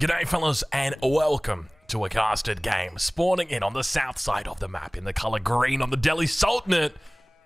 G'day, fellas, and welcome to a casted game. Spawning in on the south side of the map in the color green on the Delhi Sultanate.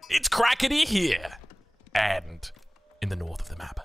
It's Crackedy here. And in the north of the map,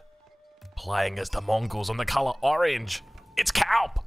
playing as the Mongols on the color orange, it's Kaup.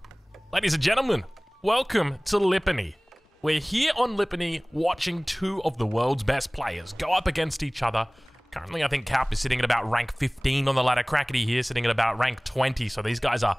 Ladies and gentlemen, welcome to Lipany. We're here on Lipany watching two of the world's best players go up against each other. Currently, I think Kaup is sitting at about rank 15 on the ladder. Crackedy here sitting at about rank 20. So these guys are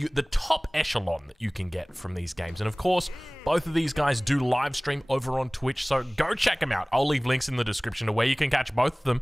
you, the top echelon that you can get from these games. And of course, both of these guys do live stream over on Twitch, so go check them out. I'll leave links in the description to where you can catch both of them.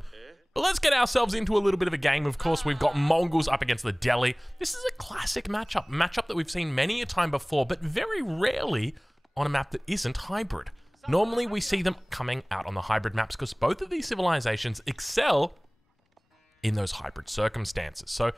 But let's get ourselves into a little bit of a game. Of course, we've got Mongols up against the Delhi. This is a classic matchup, matchup that we've seen many a time before, but very rarely on a map that isn't hybrid. Normally, we see them coming out on the hybrid maps because both of these civilizations excel in those hybrid circumstances. So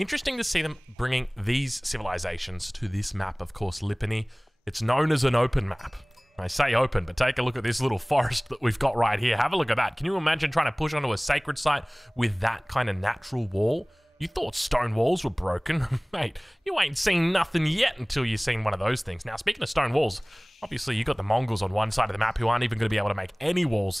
Interesting to see them bringing these civilizations to this map, of course, Lipany. It's known as an open map. I say open, but take a look at this little forest that we've got right here. Have a look at that. Can you imagine trying to push onto a sacred site with that kind of natural wall? You thought stone walls were broken. Mate, you ain't seen nothing yet until you've seen one of those things. Now, speaking of stone walls, obviously you got the Mongols on one side of the map who aren't even going to be able to make any walls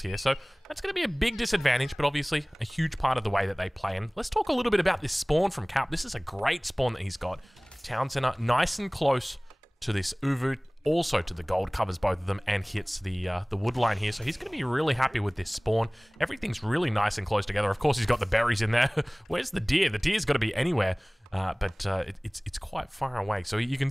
here. So that's going to be a big disadvantage, but obviously a huge part of the way that they play. And let's talk a little bit about this spawn from Kaup. This is a great spawn that he's got. Town center, nice and close to this Ovoo also to the gold, covers both of them and hits the uh, the wood line here. So he's going to be really happy with this spawn. Everything's really nice and close together. Of course, he's got the berries in there. Where's the deer? The deer's got to be anywhere, uh, but uh, it, it's it's quite far away. So you can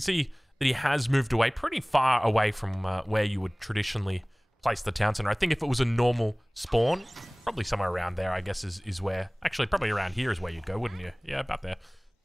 see that he has moved away pretty far away from uh, where you would traditionally place the town center. I think if it was a normal spawn, probably somewhere around there, I guess, is, is where... Actually, probably around here is where you'd go, wouldn't you? Yeah, about there.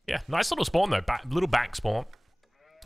Yeah, nice little spawn, though. Ba little back spawn.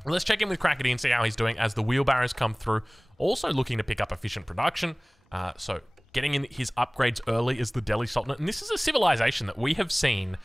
Let's check in with Crackedy and see how he's doing as the wheelbarrows come through. Also looking to pick up efficient production. Uh, so getting in his upgrades early is the Delhi Sultanate. And this is a civilization that we have seen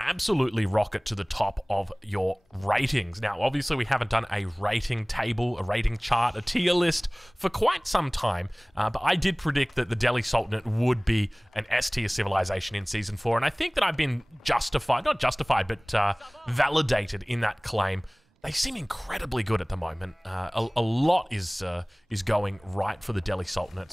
absolutely rocket to the top of your ratings. Now, obviously, we haven't done a rating table, a rating chart, a tier list for quite some time, uh, but I did predict that the Delhi Sultanate would be an S tier civilization in Season 4, and I think that I've been justified, not justified, but uh, validated in that claim they seem incredibly good at the moment. Uh, a, a, lot is uh, is going right for the Delhi Sultanate.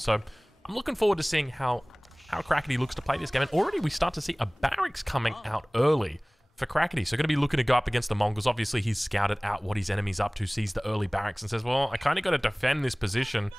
So I'm looking forward to seeing how how Crackedy looks to play this game. And already we start to see a barracks coming out early for Crackedy. So going to be looking to go up against the Mongols. Obviously, he's scouted out what his enemy's up to, sees the early barracks and says, well, I kind of got to defend this position.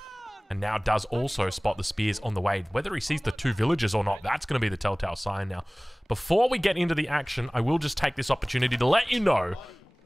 And now does also spot the spears on the way. Whether he sees the two villagers or not, that's going to be the telltale sign now. Before we get into the action, I will just take this opportunity to let you know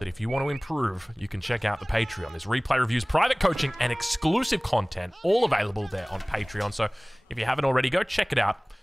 that if you want to improve, you can check out the Patreon. There's replay reviews, private coaching, and exclusive content all available there on Patreon. So if you haven't already, go check it out.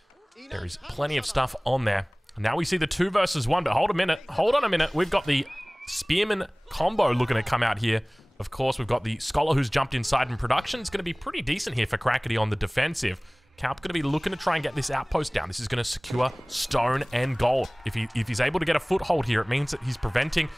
There is plenty of stuff on there. Now we see the two versus one, but hold a minute. Hold on a minute. We've got the Spearman combo looking to come out here. Of course, we've got the Scholar who's jumped inside, and production is going to be pretty decent here for Crackedy on the defensive. Kaup going to be looking to try and get this outpost down. This is going to secure stone and gold. If, he, if he's able to get a foothold here, it means that he's preventing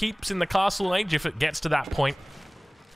keeps in the castle age if it gets to that point.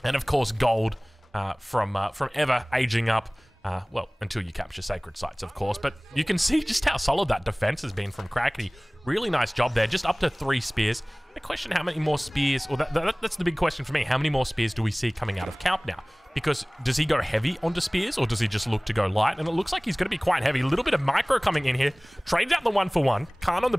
And of course, gold uh, from uh, from ever aging up. Uh, well, until you capture sacred sites, of course. But you can see just how solid that defense has been from Crackedy. Really nice job there. Just up to three spears. The question, how many more spears, or that, that, that's the big question for me. How many more spears do we see coming out of Kaup now? Because does he go heavy onto spears, or does he just look to go light? And it looks like he's going to be quite heavy. A little bit of micro coming in here. Trades out the one for one. Khan on the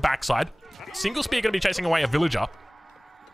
backside. Single spear going to be chasing away a villager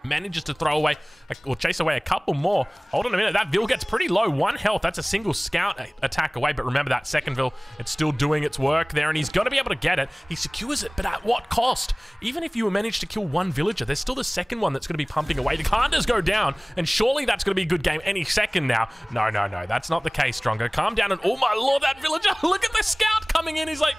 manages to throw away or chase away a couple more. Hold on a minute. That Vil gets pretty low. One health. That's a single scout attack away. But remember that second Vil, it's still doing its work there. And he's going to be able to get it. He secures it. But at what cost? Even if you manage to kill one villager, there's still the second one that's going to be pumping away. The Kandas go down. And surely that's going to be a good game any second now. No, no, no. That's not the case, Stronger. Calm down. And oh my lord, that villager. Look at the scout coming in. He's like,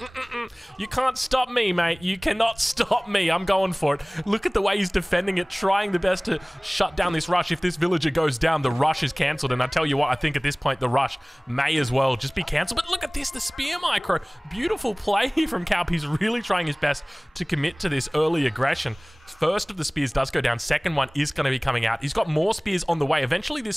mm -mm -mm. you can't stop me, mate. You cannot stop me. I'm going for it. Look at the way he's defending it. Try trying the best to shut down this rush. If this villager goes down, the rush is cancelled. And I tell you what, I think at this point, the rush may as well just be cancelled. But look at this, the spear micro. Beautiful play from Kaup. He's really trying his best to commit to this early aggression. First of the spears does go down. Second one is going to be coming out. He's got more spears on the way. Eventually, this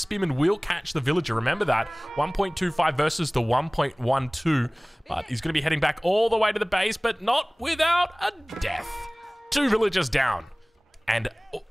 spearman will catch the villager. Remember that. 1.25 versus the 1.12. But he's going to be heading back all the way to the base, but not without a death. Two villagers down. And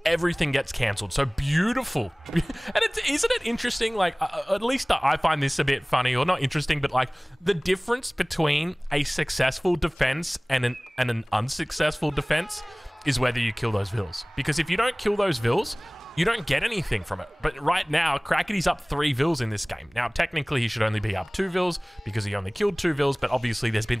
everything gets cancelled. So beautiful. and it's, isn't it interesting? Like, uh, uh, at least I find this a bit funny, or not interesting, but like the difference between a successful defense and an, and an unsuccessful defense is whether you kill those vills. Because if you don't kill those vills, you don't get anything from it. But right now, Crackedy's up three vills in this game. Now, technically, he should only be up two vills because he only killed two vills, but obviously there's been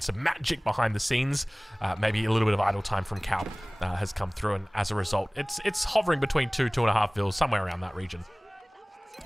some magic behind the scenes. Uh, maybe a little bit of idle time from Kaup uh, has come through, and as a result, it's it's hovering between two, two and a half vills, somewhere around that region.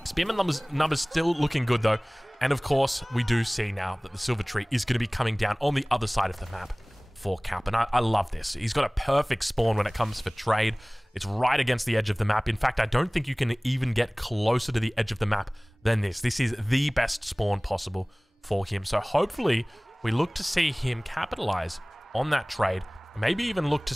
Spearman numbers, numbers still looking good, though. And of course, we do see now that the Silver Tree is going to be coming down on the other side of the map for Kaup. And I, I love this. He's got a perfect spawn when it comes for trade. It's right against the edge of the map. In fact, I don't think you can even get closer to the edge of the map than this. This is the best spawn possible for him. So hopefully we look to see him capitalize on that trade. Maybe even look to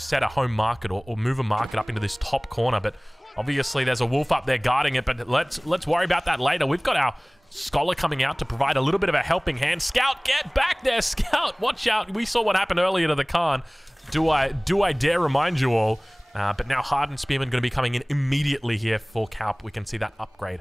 set a home market or, or move a market up into this top corner. But obviously there's a wolf up there guarding it. But let's let's worry about that later. We've got our Scholar coming out to provide a little bit of a helping hand. Scout, get back there, Scout. Watch out. We saw what happened earlier to the Khan. Do I do I dare remind you all uh, but now Hardened Spearman going to be coming in immediately here for Kaup. We can see that upgrade.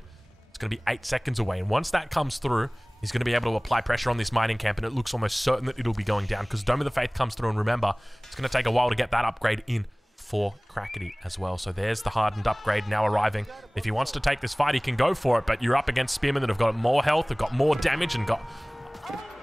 It's going to be eight seconds away. And once that comes through, he's going to be able to apply pressure on this mining camp. And it looks almost certain that it'll be going down because Dome of the Faith comes through. And remember, it's going to take a while to get that upgrade in for Crackedy as well. So there's the hardened upgrade now arriving. If he wants to take this fight, he can go for it. But you're up against Spearmen that have got more health, have got more damage, and got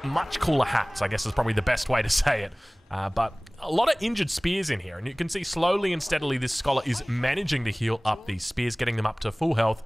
much cooler hats, I guess is probably the best way to say it. Uh, but a lot of injured spears in here. And you can see slowly and steadily this Scholar is managing to heal up these spears, getting them up to full health.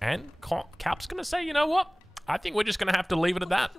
And Kaup's going to say, you know what? I think we're just going to have to leave it at that.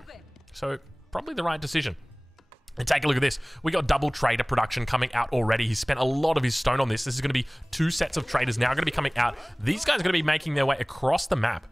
So probably the right decision. And take a look at this. We got double trader production coming out already. He spent a lot of his stone on this. This is going to be two sets of traders now going to be coming out. These guys are going to be making their way across the map.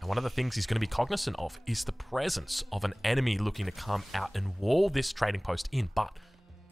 And one of the things he's going to be cognizant of is the presence of an enemy looking to come out and wall this trading post in. But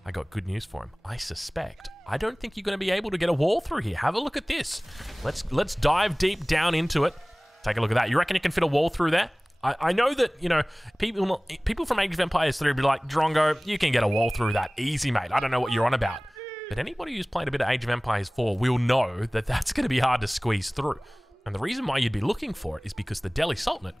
I got good news for him. I suspect I don't think you're going to be able to get a wall through here. Have a look at this. Let's let's dive deep down into it. Take a look at that. You reckon you can fit a wall through there? I, I know that, you know, people people from Age of Empires 3 would be like, Drongo, you can get a wall through that. Easy, mate. I don't know what you're on about. But anybody who's played a bit of Age of Empires 4 will know that that's going to be hard to squeeze through. And the reason why you'd be looking for it is because the Delhi Sultanate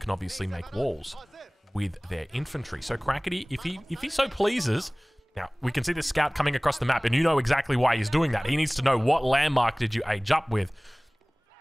can obviously make walls with their infantry. So Crackedy, if he if he so pleases, now, we can see the scout coming across the map, and you know exactly why he's doing that. He needs to know what landmark did you age up with.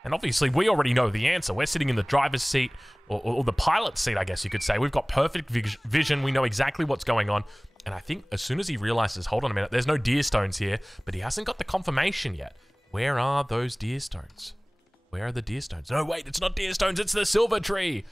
And obviously, we already know the answer. We're sitting in the driver's seat, or, or the pilot's seat, I guess you could say. We've got perfect vision. We know exactly what's going on. And I think as soon as he realizes, hold on a minute, there's no deer stones here, but he hasn't got the confirmation yet. Where are those deer stones? Where are the deer stones? No, wait, it's not deer stones, it's the silver tree.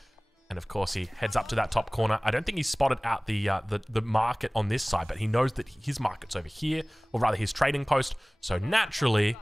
And of course, he heads up to that top corner. I don't think he's spotted out the, uh, the, the market on this side, but he knows that his market's over here, or rather his trading post. So naturally,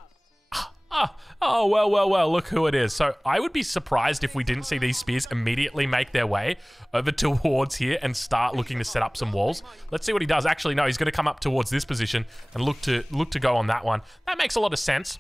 ah, ah, oh, well, well, well, look who it is. So I would be surprised if we didn't see these spears immediately make their way over towards here and start looking to set up some walls. Let's see what he does. Actually, no, he's going to come up towards this position and look to look to go on that one. That makes a lot of sense.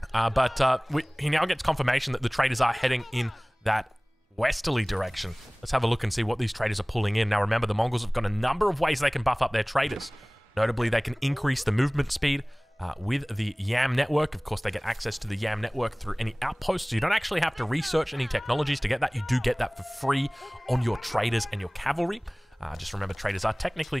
Uh, but uh, we, he now gets confirmation that the traders are heading in that westerly direction. Let's have a look and see what these traders are pulling in. Now remember, the Mongols have got a number of ways they can buff up their traders. Notably, they can increase the movement speed uh, with the YAM network. Of course, they get access to the YAM network through any outposts. So you don't actually have to research any technologies to get that. You do get that for free on your traders and your cavalry. Uh, just remember, traders are technically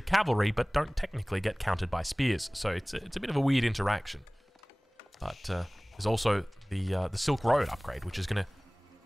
cavalry, but don't technically get counted by spears. So it's a, it's a bit of a weird interaction. But uh, there's also the uh, the Silk Road upgrade, which is going to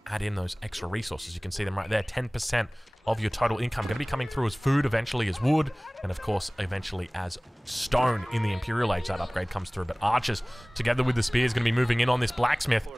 add in those extra resources. You can see them right there. 10% of your total income going to be coming through as food, eventually as wood, and of course, eventually as stone in the Imperial Age. That upgrade comes through. But archers, together with the spears, going to be moving in on this blacksmith.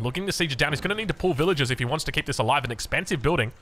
Looking to siege it down. He's going to need to pull villagers if he wants to keep this alive. An expensive building.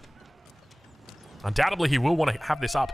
Undoubtedly, he will want to have this up.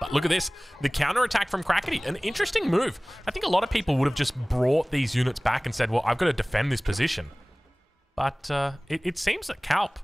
But look at this, the counter-attack from Crackedy, an interesting move. I think a lot of people would have just brought these units back and said, well, I've got to defend this position. But uh, it, it seems that Kaup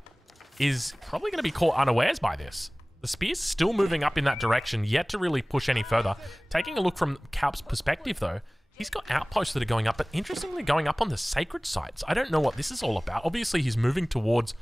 is probably going to be caught unawares by this. The spear's still moving up in that direction, yet to really push any further. Taking a look from Kaup's perspective, though, he's got outposts that are going up, but interestingly going up on the sacred sites. I don't know what this is all about. Obviously, he's moving towards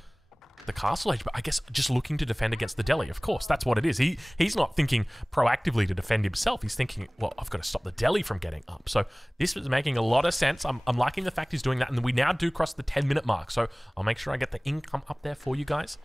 the castle age, but I guess just looking to defend against the Delhi. Of course, that's what it is. He he's not thinking proactively to defend himself. He's thinking, well, I've got to stop the Delhi from getting up. So this is making a lot of sense. I'm, I'm liking the fact he's doing that, and we now do cross the 10 minute mark. So I'll make sure I get the income up there for you guys.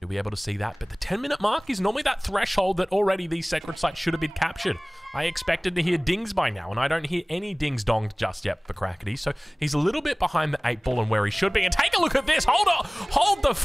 You'll be able to see that. But the 10 minute mark is normally that threshold that already these sacred sites should have been captured. I expected to hear dings by now, and I don't hear any dings donged just yet for Crackedy. So he's a little bit behind the eight ball and where he should be. And take a look at this. Hold on. Hold the.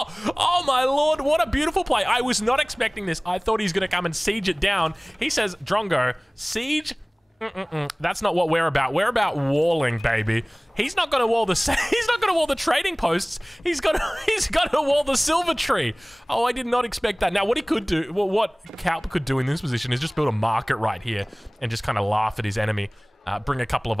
oh my lord, what a beautiful play. I was not expecting this. I thought he's going to come and siege it down. He says, Drongo, siege Mm -mm -mm. That's not what we're about. We're about walling, baby. He's not to wall the he's not to wall the trading posts. He's got he's to wall the silver tree. Oh, I did not expect that. Now, what he could do, well, what Kaup could do in this position is just build a market right here and just kind of laugh at his enemy. Uh, bring a couple of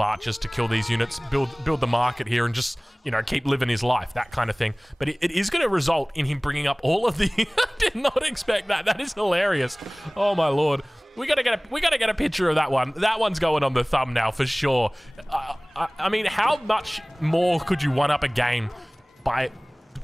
archers to kill these units, build build the market here, and just you know keep living his life, that kind of thing. But it, it is going to result in him bringing up all of the. I did not expect that. That is hilarious. Oh my lord. We gotta get a we gotta get a picture of that one. That one's going on the thumbnail for sure. Uh, I, I, mean, how much more could you one up a game by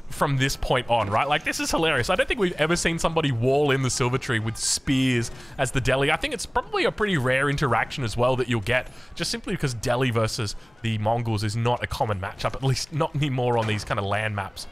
from this point on, right? Like this is hilarious. I don't think we've ever seen somebody wall in the silver tree with spears as the Delhi. I think it's probably a pretty rare interaction as well that you'll get, just simply because Delhi versus the Mongols is not a common matchup, at least not anymore on these kind of land maps.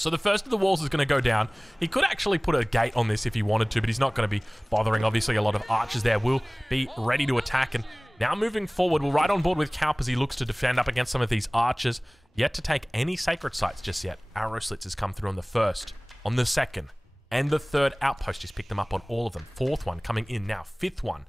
So the first of the walls is going to go down. He could actually put a gate on this if he wanted to, but he's not going to be bothering. Obviously, a lot of archers there will be ready to attack. And now moving forward, we're right on board with Kaup as he looks to defend up against some of these archers. Yet to take any sacred sites just yet. Arrow slits has come through on the first, on the second, and the third outpost. He's picked them up on all of them. Fourth one coming in now. Fifth one.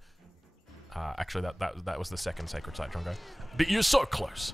Uh, actually, that, that, that was the second sacred site, Drongo. But you're so close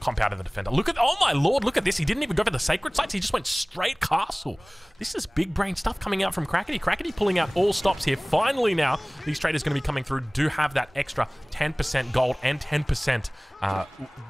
compound of the defender. Look at, oh my lord, look at this. He didn't even go for the sacred sites. He just went straight castle. This is big brain stuff coming out from Crackedy. Crackedy pulling out all stops here. Finally now, these traders going to be coming through, do have that extra 10% gold and 10% uh,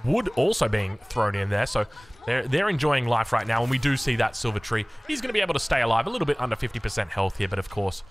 wood also being thrown in there. So they're, they're enjoying life right now, and we do see that silver tree. He's going to be able to stay alive, a little bit under 50% health here, but of course,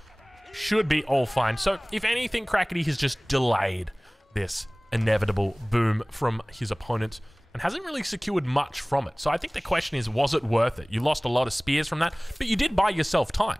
should be all fine. So if anything, Crackedy has just delayed this inevitable boom from his opponent and hasn't really secured much from it. So I think the question is, was it worth it? You lost a lot of spears from that, but you did buy yourself time.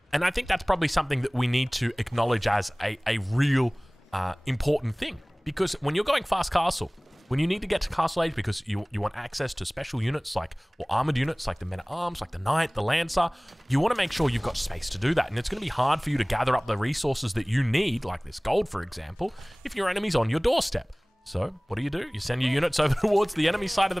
And I think that's probably something that we need to acknowledge as a, a real uh, important thing. Because when you're going fast castle, when you need to get to Castle Age because you, you want access to special units like, or armored units like the Men at Arms, like the Knight, the Lancer, you want to make sure you've got space to do that. And it's going to be hard for you to gather up the resources that you need, like this gold, for example, if your enemy's on your doorstep. So what do you do? You send your units over towards the enemy side of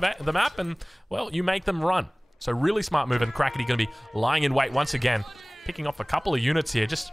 the, the map and, well, you make them run. So really smart move and Crackedy going to be lying in wait once again, picking off a couple of units here. Just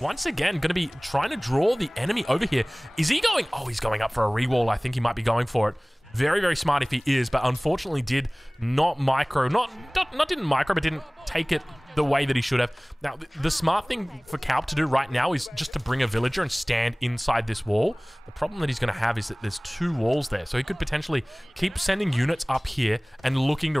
once again, going to be trying to draw the enemy over here. Is he going? Oh, he's going up for a rewall. I think he might be going for it. Very, very smart if he is, but unfortunately did not micro, not, not, not didn't micro, but didn't take it the way that he should have. Now, the smart thing for Kaup to do right now is just to bring a villager and stand inside this wall. The problem that he's going to have is that there's two walls there, so he could potentially keep sending units up here and looking to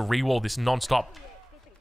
re-wall this non-stop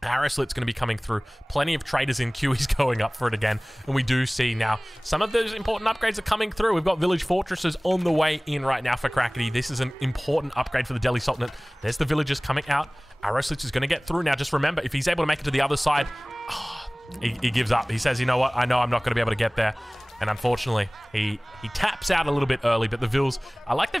Harrislit's going to be coming through. Plenty of traders in queue. He's going up for it again. And we do see now some of those important upgrades are coming through. We've got village fortresses on the way in right now for Crackedy. This is an important upgrade for the Delhi Sultanate. There's the villagers coming out. Arrow slits is going to get through now. Just remember, if he's able to make it to the other side, oh, he, he gives up. He says, you know what? I know I'm not going to be able to get there. And unfortunately, he, he taps out a little bit early, but the Vils, I like the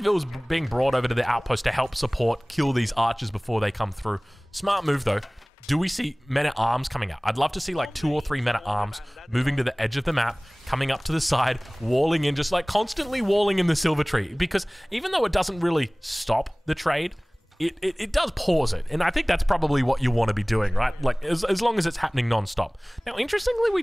Vils being brought over to the outpost to help support, kill these archers before they come through. Smart move, though do we see men at arms coming out? I'd love to see like two or three men at arms moving to the edge of the map, coming up to the side, walling in, just like constantly walling in the silver tree. Because even though it doesn't really stop the trade, it, it, it, does pause it. And I think that's probably what you want to be doing, right? Like, as, as long as it's happening non-stop. Now, interestingly, we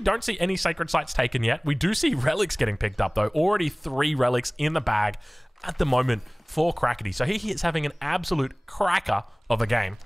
don't see any sacred sites taken yet. We do see relics getting picked up, though. Already three relics in the bag at the moment for Crackedy. So he is having an absolute cracker of a game.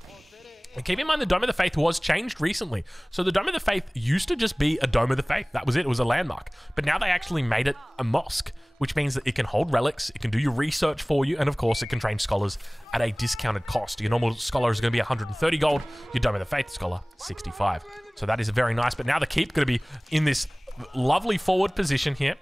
And keep in mind, the Dome of the Faith was changed recently. So the Dome of the Faith used to just be a Dome of the Faith. That was it. It was a landmark. But now they actually made it a mosque, which means that it can hold relics, it can do your research for you, and of course, it can train scholars at a discounted cost. Your normal scholar is going to be 130 gold. Your Dome of the Faith scholar, 65. So that is very nice. But now the keep going to be in this lovely forward position here.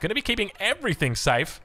Going to be keeping everything safe.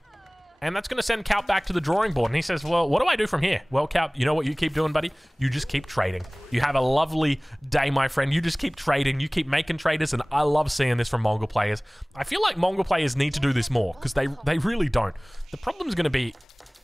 And that's going to send Kaup back to the drawing board. And he says, well, what do I do from here? Well, Kaup, you know what you keep doing, buddy? You just keep trading. You have a lovely day, my friend. You just keep trading. You keep making traders. And I love seeing this from Mongol players. I feel like Mongol players need to do this more because they, they really don't. The problem is going to be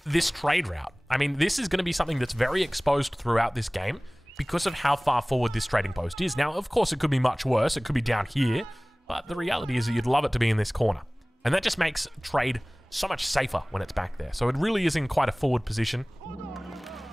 this trade route. I mean, this is going to be something that's very exposed throughout this game because of how far forward this trading post is. Now, of course, it could be much worse. It could be down here. But the reality is that you'd love it to be in this corner. And that just makes trade so much safer when it's back there. So it really is in quite a forward position.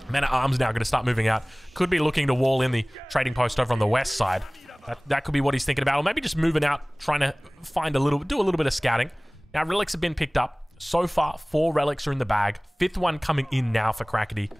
Men at Arms now going to start moving out. Could be looking to wall in the trading post over on the west side. That, that could be what he's thinking about. Or maybe just moving out, trying to find a little, do a little bit of scouting. Now, relics have been picked up. So far, four relics are in the bag. Fifth one coming in now for Crackedy.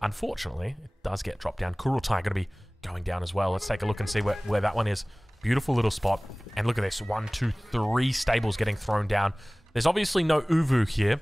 Unfortunately, it does get dropped down. Kurultai going to be going down as well. Let's take a look and see where, where that one is. Beautiful little spot. And look at this. One, two, three stables getting thrown down. There's obviously no Ovoo here.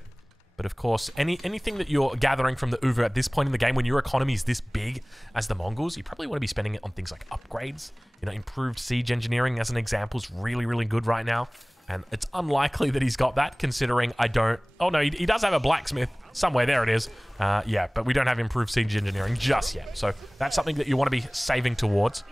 But of course, any anything that you're gathering from the Ovoo at this point in the game, when your economy is this big as the Mongols, you probably want to be spending it on things like upgrades. You know, improved siege engineering, as an example, is really, really good right now. And it's unlikely that he's got that, considering I don't... Oh, no, he, he does have a blacksmith somewhere. There it is. Uh, yeah, but we don't have improved siege engineering just yet. So that's something that you want to be saving towards.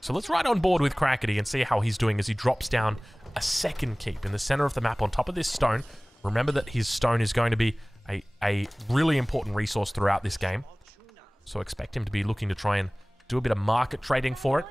So let's ride on board with Crackedy and see how he's doing as he drops down a second keep in the center of the map on top of this stone. Remember that his stone is going to be a, a really important resource throughout this game. So expect him to be looking to try and do a bit of market trading for it.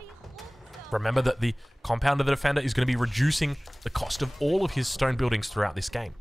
Remember that the compound of the defender is going to be reducing the cost of all of his stone buildings throughout this game.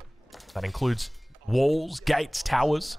That includes walls, gates, towers,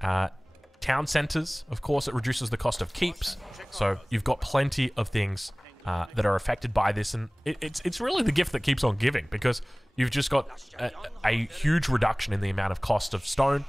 uh, town centers. Of course, it reduces the cost of keeps. So you've got plenty of things uh, that are affected by this, and it, it's it's really the gift that keeps on giving because you've just got a, a huge reduction in the amount of cost of stone,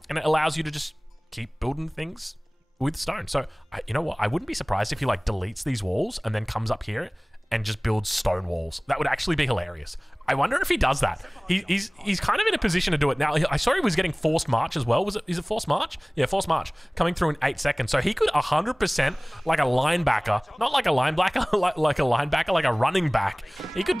and it allows you to just keep building things with stone. So I, you know what? I wouldn't be surprised if he like deletes these walls and then comes up here and just builds stone walls. That would actually be hilarious. I wonder if he does that. He, he's he's kind of in a position to do it now. I saw he was getting forced march as well. Was it? Is it forced march? Yeah, forced march coming through in eight seconds. So he could 100% like a linebacker, not like a linebacker, like, like a linebacker, like a running back. He could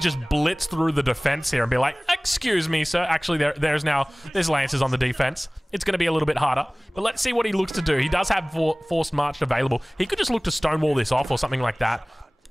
just blitz through the defense here and be like, "Excuse me, sir. Actually, there there's now there's lances on the defense. It's going to be a little bit harder, but let's see what he looks to do. He does have for, forced march available. He could just look to stonewall this off or something like that.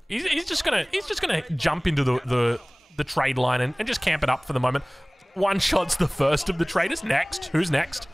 He's, he's just gonna he's just gonna jump into the the the trade line and, and just camp it up for the moment. One shot's the first of the traders. Next. Who's next?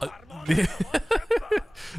Uh,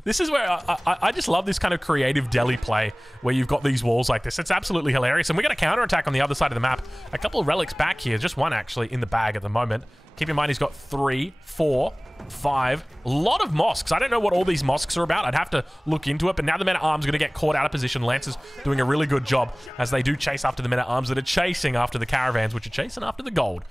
this is where I, I, I, just love this kind of creative Delhi play where you've got these walls like this. It's absolutely hilarious. And we got a counterattack on the other side of the map. A couple of relics back here. Just one, actually, in the bag at the moment. Keep in mind, he's got three, four, five. A lot of mosques. I don't know what all these mosques are about. I'd have to look into it. But now the men-at-arms are going to get caught out of position. Lance's doing a really good job as they do chase after the men-at-arms that are chasing after the caravans, which are chasing after the gold.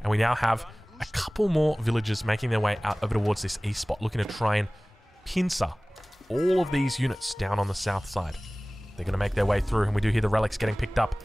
And we now have a couple more villagers making their way out over towards this east spot, looking to try and pincer all of these units down on the south side. They're going to make their way through, and we do hear the relics getting picked up.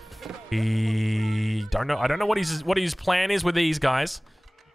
He don't know. I don't know what his what his plan is with these guys.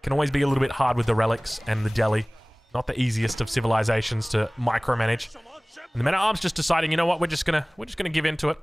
Can always be a little bit hard with the relics and the Delhi. Not the easiest of civilizations to micromanage. And the men at arms just deciding, you know what, we're just gonna we're just gonna give in to it.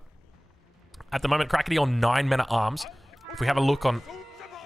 At the moment, Crackedy on nine men at arms. If we have a look on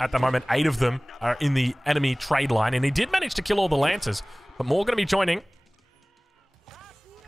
at the moment, eight of them are in the enemy trade line, and he did manage to kill all the lancers, but more gonna be joining.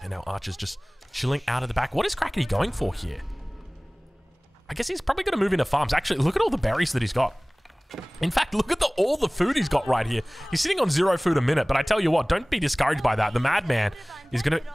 And now Archer's just chilling out of the back. What is Crackedy going for here? I guess he's probably to move into farms. Actually, look at all the berries that he's got. In fact, look at the, all the food he's got right here. He's sitting on zero food a minute, but I tell you what, don't be discouraged by that. The madman is going to...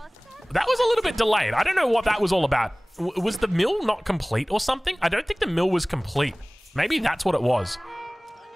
That was a little bit delayed. I don't know what that was all about. W was the mill not complete or something? I don't think the mill was complete. Maybe that's what it was.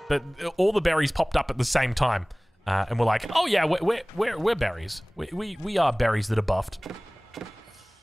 But all the berries popped up at the same time. Uh, and we're like, oh yeah, we're, we're, we're, we're berries. We, we, we are berries that are buffed.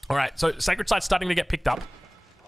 All right, so Sacred Site's starting to get picked up.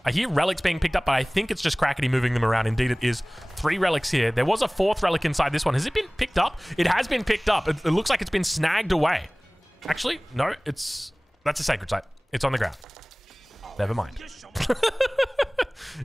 I hear relics being picked up, but I think it's just Crackedy moving them around. Indeed, it is. Three relics here. There was a fourth relic inside this one. Has it been picked up? It has been picked up. It, it looks like it's been snagged away. Actually, no, it's... That's a sacred site. It's on the ground. Never mind.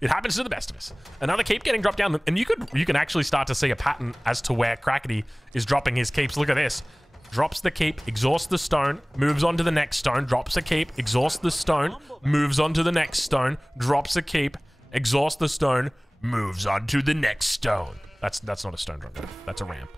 it happens to the best of us. Another keep getting dropped down, and you could you can actually start to see a pattern as to where Crackedy is dropping his keeps. Look at this drops the keep, exhausts the stone, moves on to the next stone, drops a keep, exhausts the stone, moves on to the next stone, drops a keep, exhausts the stone, moves on to the next stone. That's that's not a stone drongo. That's a ram.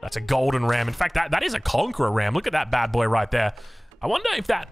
That's a golden ram. In fact, that, that is a conqueror ram. Look at that bad boy right there. I wonder if that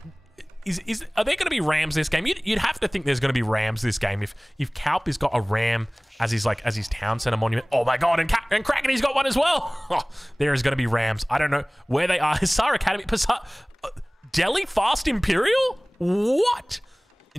is is are there going to be rams this game? You'd, you'd have to think there's going to be rams this game if if Kaup has got a ram as his like as his town center monument. Oh my god! And Ka- and Kraken, he's got one as well. Oh, there is going to be rams. I don't know where they are. Hisar Academy, Hisar, uh, Delhi Fast Imperial. What?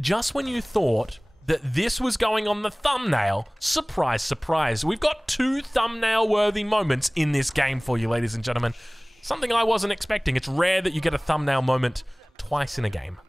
Just when you thought that this was going on the thumbnail, surprise, surprise, we've got two thumbnail worthy moments in this game for you, ladies and gentlemen. Something I wasn't expecting. It's rare that you get a thumbnail moment twice in a game.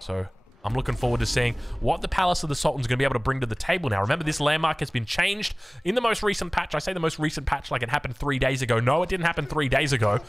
So I'm looking forward to seeing what the Palace of the Sultan is going to be able to bring to the table now. Remember, this landmark has been changed in the most recent patch. I say the most recent patch like it happened three days ago. No, it didn't happen three days ago.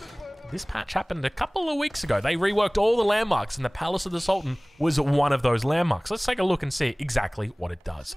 This patch happened a couple of weeks ago. They reworked all the landmarks, and the Palace of the Sultan was one of those landmarks. Let's take a look and see exactly what it does.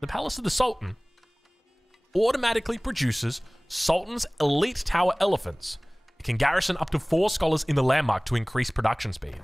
The Palace of the Sultan automatically produces Sultan's elite tower elephants. It can garrison up to four scholars in the landmark to increase production speed.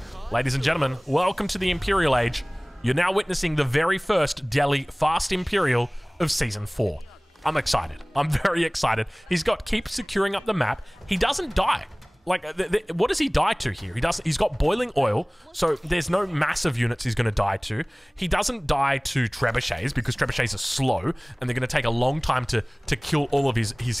Ladies and gentlemen, welcome to the Imperial Age. You're now witnessing the very first Delhi Fast Imperial of Season 4. I'm excited. I'm very excited. He's got keep securing up the map. He doesn't die. Like, uh, what does he die to here? He does. He's got boiling oil, so there's no massive units he's going to die to. He doesn't die to trebuchets because trebuchets are slow and they're going to take a long time to to kill all of his his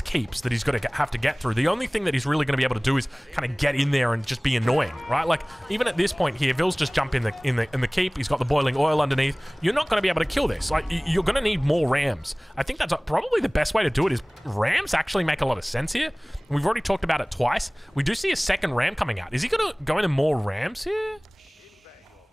keeps that he's going to have to get through. The only thing that he's really going to be able to do is kind of get in there and just be annoying, right? Like even at this point here, Vils just jump in the in the in the keep. He's got the boiling oil underneath. You're not going to be able to kill this. Like you're going to need more rams. I think that's probably the best way to do it. Is rams actually make a lot of sense here. We've already talked about it twice. We do see a second ram coming out. Is he going to go into more rams here?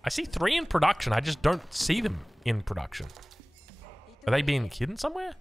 I see three in production. I just don't see them in production. Are they being hidden somewhere?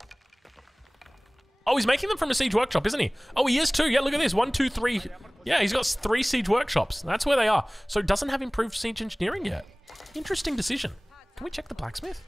Oh, he's making them from a siege workshop, isn't he? Oh, he is too. Yeah, look at this. One, two, three. Yeah, he's got three siege workshops. That's where they are. So doesn't have improved siege engineering yet. Interesting decision. Can we check the blacksmith?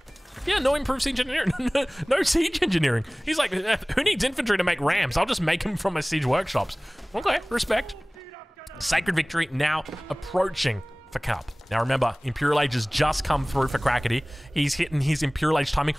Yeah, no improved siege engineering. no siege engineering. He's like, uh, who needs infantry to make rams? I'll just make them from my siege workshops. Okay, respect. Sacred Victory now approaching for Kaup. Now remember, Imperial Age has just come through for Crackedy. He's hitting his Imperial Age timing.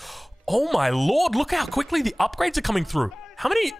Oh my lord, look how quickly the upgrades are coming through. How many?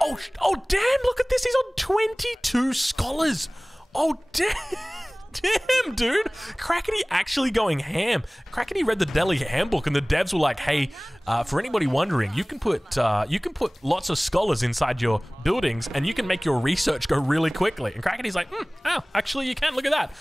Oh, oh damn, look at this. He's on 22 scholars. Oh, damn. Damn, dude. Crackedy actually going ham. Crackedy read the Delhi handbook, and the devs were like, "Hey, uh, for anybody wondering, you can put uh, you can put lots of scholars inside your buildings, and you can make your research go really quickly." And Crackedy's like, mm, "Oh, actually, you can. Look at that."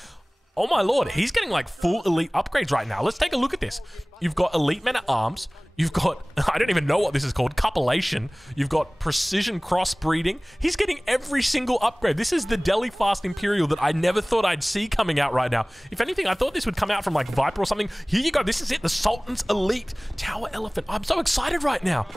Oh my lord, he's getting like full elite upgrades right now. Let's take a look at this. You've got elite men at arms. You've got, I don't even know what this is called, copulation. You've got precision crossbreeding. He's getting every single upgrade. This is the Delhi Fast Imperial that I never thought I'd see coming out right now. If anything, I thought this would come out from like Viper or something. Here you go. This is it. The Sultan's Elite Tower Elephant. I'm so excited right now.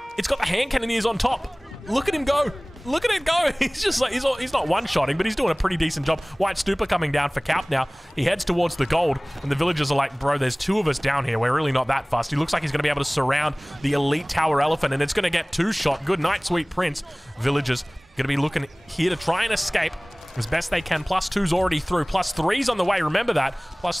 It's got the hand cannoneers on top. Look at him go. Look at it go. He's just like, he's, all, he's not one-shotting, but he's doing a pretty decent job. White Stupa coming down for Kaup now. He heads towards the gold, and the villagers are like, bro, there's two of us down here. We're really not that fast. He looks like he's going to be able to surround the elite tower elephant, and it's going to get two-shot. Good night, sweet prince. Villagers going to be looking here to try and escape as best they can. Plus two's already through. Plus three's on the way. Remember that. Plus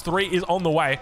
three is on the way.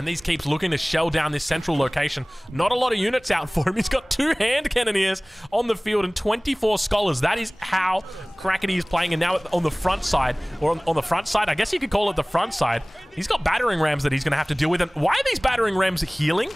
And these keeps looking to shell down this central location. Not a lot of units out for him. He's got two hand cannoneers on the field and 24 scholars. That is how Crackedy is playing. And now on the front side, or on, on, the front side, I guess you could call it the front side, he's got battering rams that he's going to have to deal with. And why are these battering rams healing?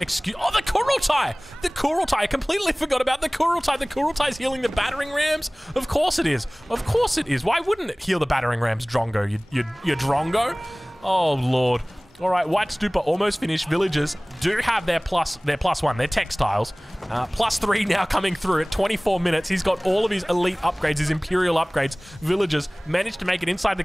Excuse- Oh, the Kurultai! The Kurultai! I completely forgot about the Kurultai. The Kurultai is healing the battering rams? Of course it is. Of course it is. Why wouldn't it heal the battering rams, Drongo? You, you, you Drongo? Oh, Lord. All right, White Stupa almost finished. Villagers do have their plus their plus one, their textiles. Uh, plus three now coming through at 24 minutes. He's got all of his elite upgrades, his Imperial upgrades. Villagers managed to make it inside the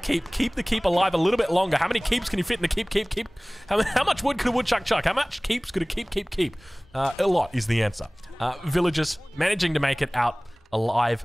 keep. Keep the keep alive a little bit longer. How many keeps can you fit in the keep, keep, keep? How, how much wood could a woodchuck chuck? How much keeps could a keep, keep, keep? Uh, a lot is the answer. Uh, villagers managing to make it out alive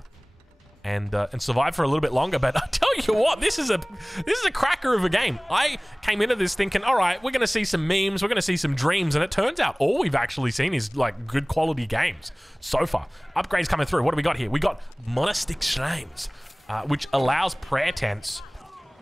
and uh, and survive for a little bit longer. But I tell you what, this is a this is a cracker of a game. I came into this thinking, all right, we're going to see some memes, we're going to see some dreams, and it turns out all we've actually seen is like good quality games so far. Upgrades coming through. What do we got here? We got monastic shrines, uh, which allows prayer tents.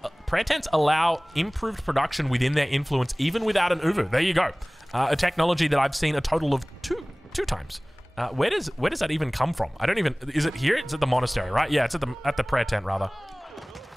Uh, prayer tents allow improved production within their influence, even without an Ovoo. There you go. Uh, a technology that I've seen a total of two two times Uh, where does where does that even come from? I don't even. Is it here? It's at the monastery, right? Yeah, it's at the at the prayer tent rather.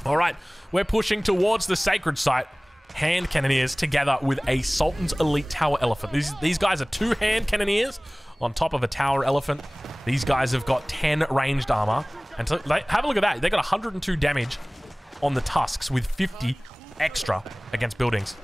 All right, we're pushing towards the sacred site. Hand cannoneers together with a Sultan's elite tower elephant. These these guys are two hand cannoneers on top of a tower elephant. These guys have got 10 ranged armor. And so, like, have a look at that. They got 102 damage on the tusks with 50 extra against buildings.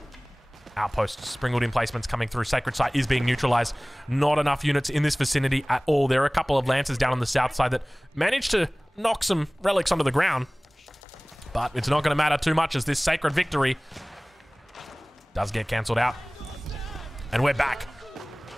Outposts, springald emplacements coming through. Sacred Site is being neutralized. Not enough units in this vicinity at all. There are a couple of lancers down on the south side that managed to knock some relics onto the ground. But it's not going to matter too much as this sacred victory does get cancelled out. And we're back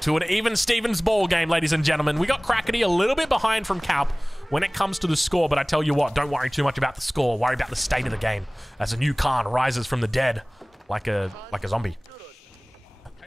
to an even Stevens ball game, ladies and gentlemen. We got Crackedy a little bit behind from Kaup when it comes to the score, but I tell you what, don't worry too much about the score. Worry about the state of the game as a new Khan rises from the dead like a like a zombie.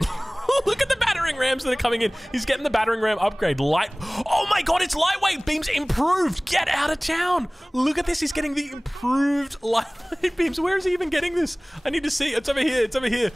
Look at the battering rams that are coming in. He's getting the battering ram upgrade. Light. Oh my god, it's lightweight beams improved. Get out of town. Look at this. He's getting the improved lightweight beams. Where is he even getting this? I need to see. It's over here. It's over here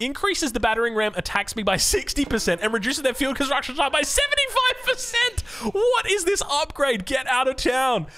increases the battering ram attacks me by 60% and reduces their field construction time by 75%. What is this upgrade? Get out of town.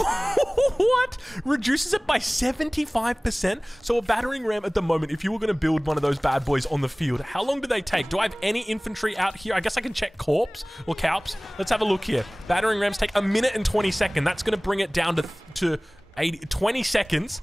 What? Reduces it by 75%? So a battering ram at the moment, if you were going to build one of those bad boys on the field, how long do they take? Do I have any infantry out here? I guess I can check corpse or calps. Let's have a look here. Battering rams take a minute and 20 seconds. That's going to bring it down to, to 80, 20 seconds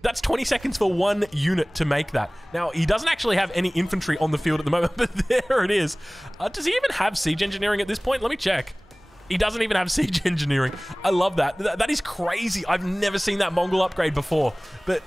that's 20 seconds for one unit to make that. Now, he doesn't actually have any infantry on the field at the moment, but there it is. Uh, does he even have siege engineering at this point? Let me check. He doesn't even have siege engineering. I love that. Th that is crazy. I've never seen that Mongol upgrade before, but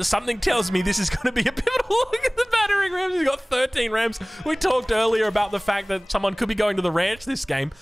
something tells me this is going to be a pivotal look at the battering rams. He's got 13 rams. We talked earlier about the fact that someone could be going to the ranch this game.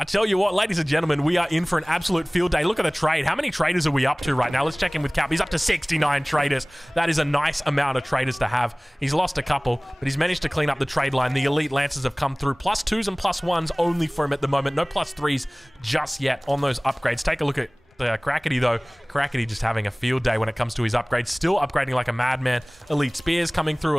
I tell you what, ladies and gentlemen, we are in for an absolute field day. Look at the trade. How many traders are we up to right now? Let's check in with Kaup. He's up to 69 traders. That is a nice amount of traders to have. He's lost a couple, but he's managed to clean up the trade line. The elite lancers have come through. Plus twos and plus ones only for him at the moment. No plus threes just yet on those upgrades. Take a look at uh, Crackedy, though, Crackedy just having a field day when it comes to his upgrades. Still upgrading like a madman. Elite spears coming through,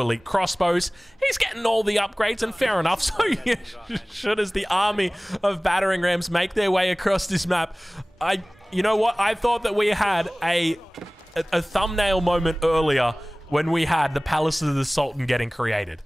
elite crossbows. He's getting all the upgrades, and fair enough. So should as the army of battering rams make their way across this map. I, you know what? I thought that we had a, a, a thumbnail moment earlier when we had the Palace of the Sultan getting created.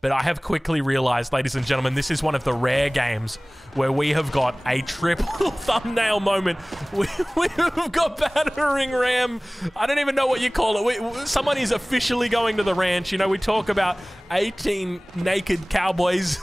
But I have quickly realized, ladies and gentlemen, this is one of the rare games where we have got a triple thumbnail moment. We, we have got battering ram. I don't even know what you call it. We, someone is officially going to the ranch. You know, we talk about 18 naked cowboys.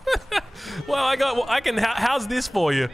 well, I got. I can. How, how's this for you?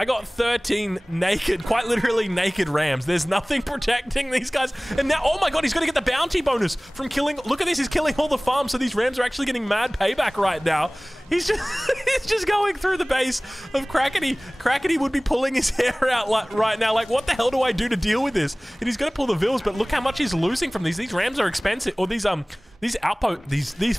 I got 13 naked, quite literally naked rams. There's nothing protecting these guys. And now, oh my god, he's going to get the bounty bonus from killing. Look at this, he's killing all the farms. So these rams are actually getting mad payback right now. He's just, he's just going through the base of Crackedy. Crackedy would be pulling his hair out like, right now. Like, what the hell do I do to deal with this? And he's going to pull the vills, but look how much he's losing from these. These rams are expensive. Or these, um, these outpost, these these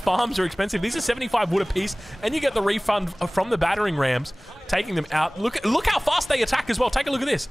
farms are expensive. These are 75 wood a piece, and you get the refund from the battering rams, taking them out. Look look how fast they attack as well. Take a look at this.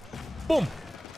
Boom,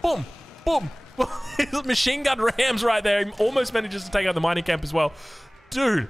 boom, boom. Machine gun rams right there. He almost manages to take out the mining camp as well. Dude,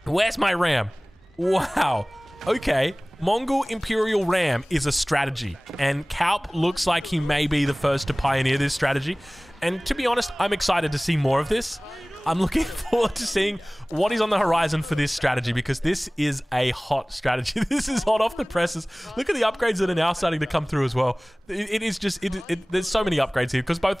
where's my ram? Wow. Okay. Mongol Imperial Ram is a strategy, and Kaup looks like he may be the first to pioneer this strategy. And to be honest, I'm excited to see more of this. I'm looking forward to seeing what is on the horizon for this strategy because this is a hot strategy. This is hot off the presses. Look at the upgrades that are now starting to come through as well. it, it is just, it, it, there's so many upgrades here because both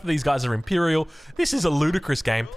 of these guys are Imperial. This is a ludicrous game.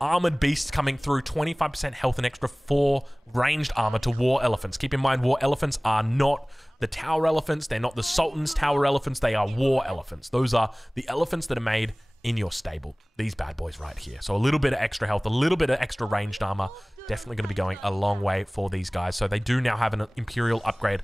Armored Beasts coming through, 25% health and extra 4 ranged armor to War Elephants. Keep in mind, War Elephants are not the Tower Elephants. They're not the Sultan's Tower Elephants. They are War Elephants. Those are the elephants that are made in your stable. These bad boys right here. So a little bit of extra health, a little bit of extra ranged armor. Definitely going to be going a long way for these guys. So they do now have an Imperial upgrade.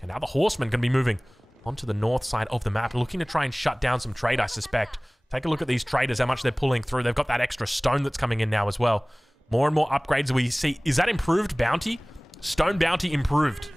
And now the Horsemen can be moving onto the north side of the map, looking to try and shut down some trade, I suspect. Take a look at these traders, how much they're pulling through. They've got that extra stone that's coming in now as well. More and more upgrades we see. Is that improved bounty? Stone bounty improved.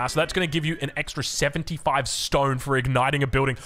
Uh, so that's going to give you an extra 75 stone for igniting a building.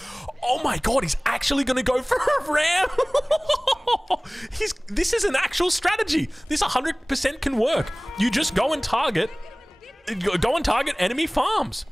Oh my god, he's actually going to go for a ram. he's, this is an actual strategy. This 100% can work. You just go and target go and target enemy farms.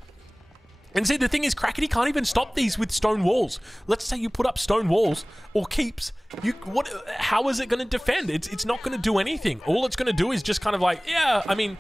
And see, the thing is, Crackedy can't even stop these with stone walls. Let's say you put up stone walls or keeps. You what? How is it going to defend? It's it's not going to do anything. All it's going to do is just kind of like, yeah. I mean,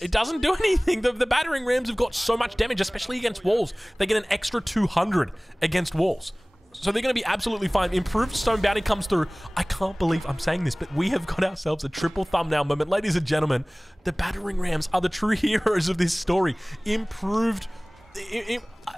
it doesn't do anything. The, the battering rams have got so much damage, especially against walls. They get an extra 200 against walls. So they're going to be absolutely fine. Improved Stone Bounty comes through. I can't believe I'm saying this, but we have got ourselves a triple thumbnail moment. Ladies and gentlemen, the Battering Rams are the true heroes of this story. Improved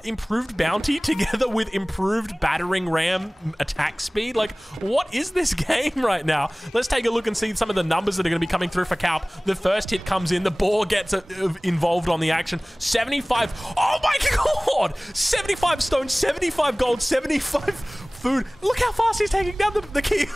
improved bounty together with improved battering ram attack speed. Like, what is this game right now? Let's take a look and see some of the numbers that are going to be coming through for Kaup. The first hit comes in. The boar gets uh, involved on the action. 75. Oh my god! 75 stone, 75 gold, 75 food. Look how fast he's taking down the, the key.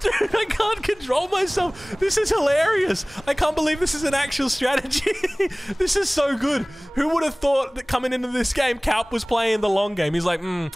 Dude, I can't control myself. This is hilarious. I can't believe this is an actual strategy. this is so good. Who would have thought that coming into this game, Kaup was playing the long game? He's like, hmm,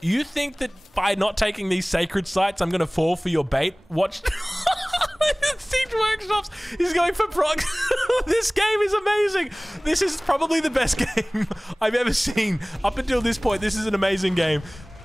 you think that by not taking these sacred sites, I'm going to fall for your bait? Watch. Siege Workshops. He's going for proc. this game is amazing. This is probably the best game I've ever seen. Up until this point, this is an amazing game.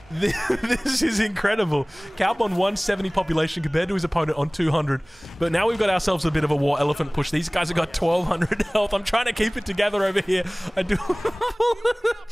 this is incredible. Kaup on 170 population compared to his opponent on 200. But now we've got ourselves a bit of a war elephant push. These guys have got 1200 health. I'm trying to keep it together over here. I do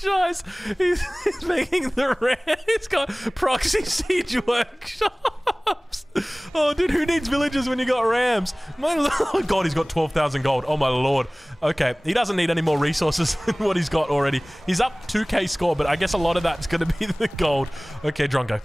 apologize. He's, he's making the red. He's got proxy siege workshops. Oh, dude, who needs villages when you got rams? My lord. God, he's got 12,000 gold. Oh, my lord. Okay, he doesn't need any more resources than what he's got already. He's up 2k score, but I guess a lot of that's going to be the gold. Okay, Drongo.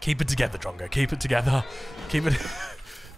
Keep it together, Drongo. Keep it together. Keep it...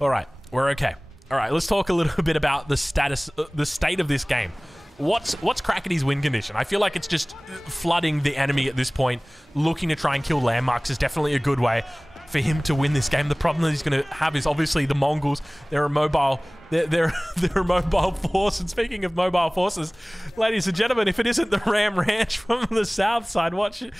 All right, we're okay. All right, let's talk a little bit about the status, uh, the state of this game. What's what's Crackedy's win condition? I feel like it's just flooding the enemy at this point. Looking to try and kill landmarks is definitely a good way for him to win this game. The problem that he's going to have is obviously the Mongols. They're a mobile, they're, they're, they're a mobile force. And speaking of mobile forces, ladies and gentlemen, if it isn't the Ram Ranch from the south side, watch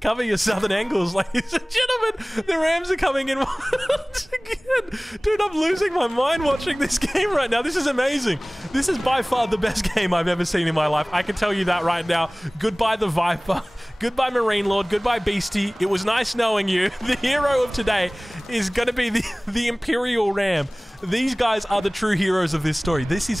cover your southern angles, ladies and gentlemen. The Rams are coming in once again. Dude, I'm losing my mind watching this game right now. This is amazing. This is by far the best game I've ever seen in my life. I can tell you that right now. Goodbye, the Viper. Goodbye, Marine Lord. Goodbye, Beastie. It was nice knowing you. The hero of today is going to be the, the Imperial Ram. These guys are the true heroes of this story. This is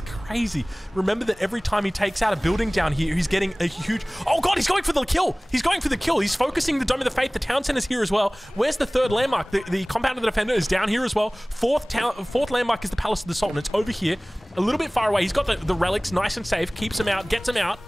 crazy. Remember that every time he takes out a building down here, he's getting a huge... Oh, God, he's going for the kill. He's going for the kill. He's focusing the Dome of the Faith. The town center's here as well. Where's the third landmark? The, the compound of the Defender is down here as well. Fourth town, fourth landmark is the Palace of the Sultan. It's over here, a little bit far away. He's got the, the relics nice and safe. Keeps them out, gets them out.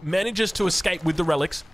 Manages to escape with the relics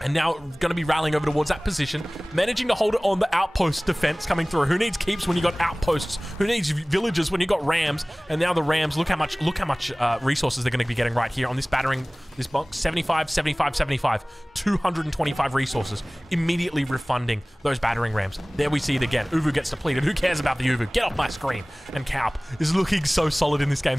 and now going to be rallying over towards that position, managing to hold it on the outpost defense coming through. Who needs keeps when you got outposts? Who needs villages when you got rams? And now the rams, look how much look how much uh, resources they're going to be getting right here on this battering this box. 75, 75, 75, 225 resources, immediately refunding those battering rams. There we see it again. Ovoo gets depleted. Who cares about the Ovoo? Get off my screen. And Kaup is looking so solid in this game.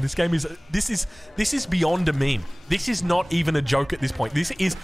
This game is this is this is beyond a meme. This is not even a joke at this point. This is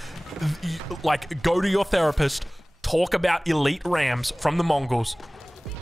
like go to your therapist, talk about elite rams from the Mongols.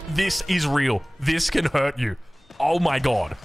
This is real. This can hurt you. Oh my god.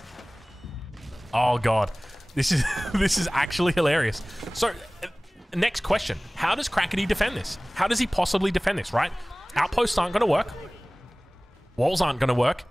Oh god. This is this is actually hilarious. So, uh, next question. How does Crackedy defend this? How does he possibly defend this, right? Outposts aren't going to work. Walls aren't going to work.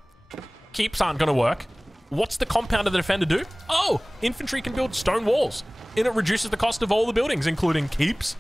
Keeps aren't going to work. What's the compound of the defender do? Oh, infantry can build stone walls. And it reduces the cost of all the buildings, including keeps.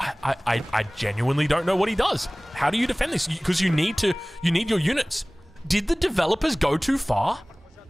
I, I, I genuinely don't know what he does. How do you defend this? Because you need to, you need your units. Did the developers go too far?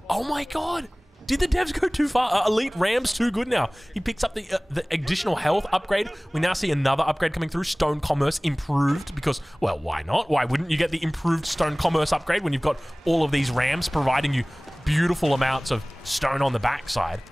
Oh my god. Did the devs go too far? Uh, Elite Ram's too good now. He picks up the, uh, the additional health upgrade. We now see another upgrade coming through. Stone Commerce improved because, well, why not? Why wouldn't you get the improved Stone Commerce upgrade when you've got all of these Rams providing you beautiful amounts of stone on the backside?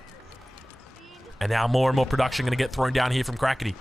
And now more and more production going to get thrown down here from Crackedy.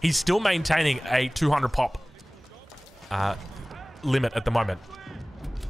He's still maintaining a 200 pop uh, limit at the moment.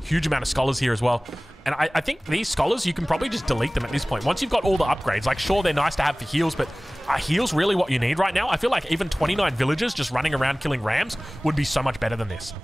Huge amount of scholars here as well. And I, I, think these scholars, you can probably just delete them at this point. Once you've got all the upgrades, like, sure, they're nice to have for heals, but are heals really what you need right now? I feel like even 29 villagers just running around killing rams would be so much better than this.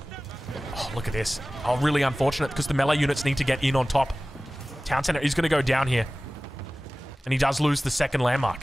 Oh, look at this. Oh, really unfortunate because the melee units need to get in on top. Town Center is going to go down here. And he does lose the second landmark.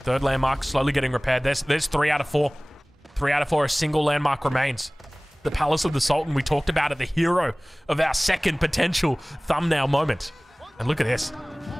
Third landmark slowly getting repaired. There's, there's three out of four. Three out of four. A single landmark remains. The Palace of the Sultan we talked about it. The hero of our second potential thumbnail moment. And look at this.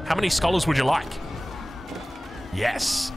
How many scholars would you like? Yes.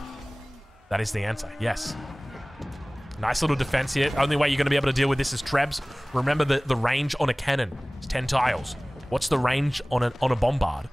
That is the answer. Yes. Nice little defense here. Only way you're going to be able to deal with this is Trebs. Remember the, the range on a cannon is 10 tiles. What's the range on a, on a bombard?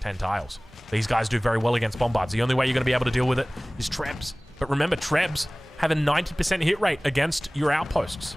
10 tiles. These guys do very well against bombards. The only way you're going to be able to deal with it is Trebs. But remember, Trebs have a 90% hit rate against your outposts.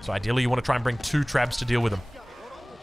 So ideally, you want to try and bring two Trebs to deal with them.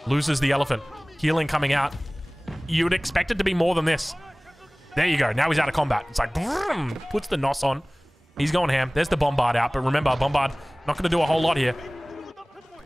Loses the elephant. Healing coming out. You would expect it to be more than this. There you go. Now he's out of combat. It's like, puts the NOS on. He's going ham. There's the Bombard out. But remember, Bombard not going to do a whole lot here.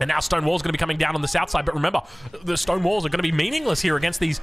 And now stone walls going to be coming down on the south side. But remember, the stone walls are going to be meaningless here against these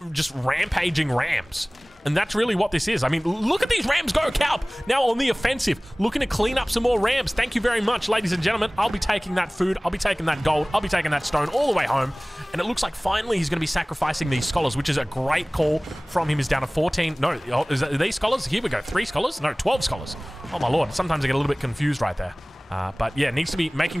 just rampaging rams. And that's really what this is. I mean, look at these Rams go, Kaup. Now on the offensive, looking to clean up some more Rams. Thank you very much, ladies and gentlemen. I'll be taking that food. I'll be taking that gold. I'll be taking that stone all the way home. And it looks like finally he's going to be sacrificing these scholars, which is a great call from him. Is down to 14. No, oh, that, these scholars? Here we go. Three scholars? No, 12 scholars. Oh, my lord. Sometimes I get a little bit confused right there. Uh, but yeah, needs to be making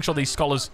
sure these scholars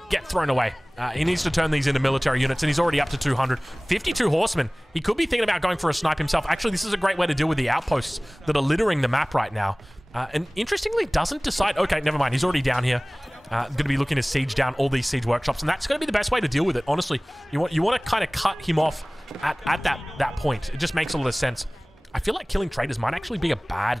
get thrown away. Uh, he needs to turn these into military units, and he's already up to 200. 52 horsemen. He could be thinking about going for a snipe himself. Actually, this is a great way to deal with the outposts that are littering the map right now. Uh, and interestingly, doesn't decide... Okay, never mind. He's already down here. Uh, going to be looking to siege down all these siege workshops, and that's going to be the best way to deal with it. Honestly, you want you want to kind of cut him off at, at that that point. It just makes a lot of sense. I feel like killing traders might actually be a bad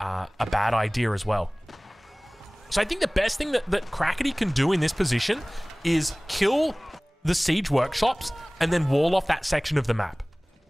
uh, a bad idea as well. So I think the best thing that, that Crackedy can do in this position is kill the siege workshops and then wall off that section of the map,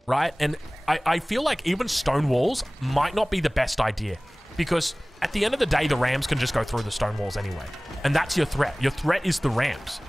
right? And I, I feel like even stone walls might not be the best idea because at the end of the day, the Rams can just go through the stone walls anyway. And that's your threat. Your threat is the Rams.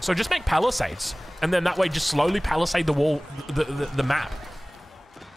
So just make palisades and then that way just slowly palisade the wall, the, the, the map.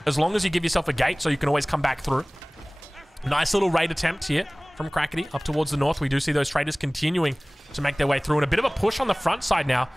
As long as you give yourself a gate so you can always come back through. Nice little raid attempt here from Crackedy up towards the north. We do see those traders continuing to make their way through. And a bit of a push on the front side now.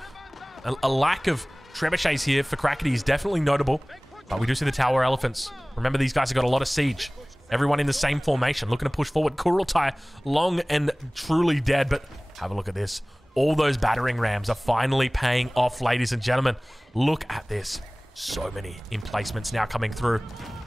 A, a lack of trebuchets here for Crackedy is definitely notable. But we do see the Tower Elephants. Remember, these guys have got a lot of siege. Everyone in the same formation, looking to push forward. Kurultai, long and truly dead. But have a look at this. All those battering rams are finally paying off, ladies and gentlemen. Look at this. So many emplacements now coming through.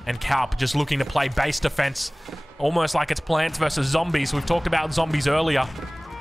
And Kaup just looking to play base defense. Almost like it's plants versus zombies. We've talked about zombies earlier.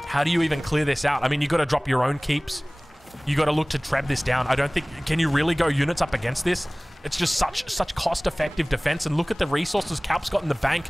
How do you even clear this out? I mean, you got to drop your own keeps. You got to look to trap this down. I don't think... Can you really go units up against this? It's just such such cost-effective defense. And look at the resources Kaup's got in the bank.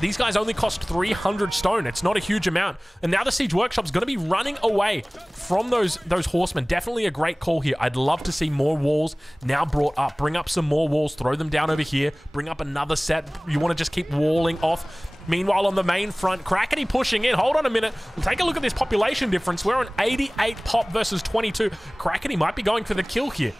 These guys only cost 300 stone. It's not a huge amount. And now the Siege Workshop's going to be running away from those, those horsemen. Definitely a great call here. I'd love to see more walls now brought up. Bring up some more walls. Throw them down over here. Bring up another set. You want to just keep walling off Meanwhile, on the main front, Crackedy pushing in. Hold on a minute. take a look at this population difference. We're on 88 pop versus 22. Crackedy might be going for the kill here.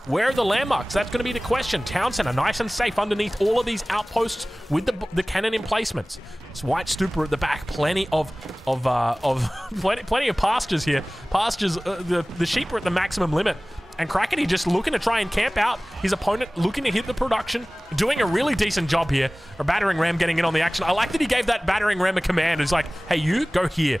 Where are the landmarks? That's going to be the question. Town Center, nice and safe underneath all of these outposts with the, the cannon emplacements. It's White Stupa at the back. Plenty of of uh, of plenty, plenty of pastures here. Pastures. Uh, the the sheep are at the maximum limit. And Crackedy just looking to try and camp out his opponent, looking to hit the production, doing a really decent job here. A battering ram getting in on the action. I like that he gave that battering ram a command. It's like, hey, you go here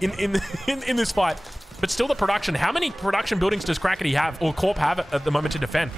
in in in, in this fight. But still the production. How many production buildings does Crackedy have, or Kaup have at the moment to defend?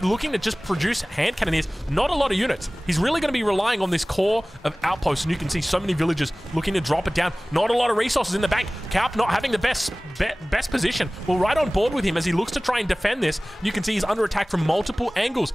Looking to just produce hand cannoneers, not a lot of units. He's really going to be relying on this core of outposts, and you can see so many villagers looking to drop it down. Not a lot of resources in the bank. Kaup not having the best be best position. Well, right on board with him as he looks to try and defend this. You can see he's under attack from multiple angles.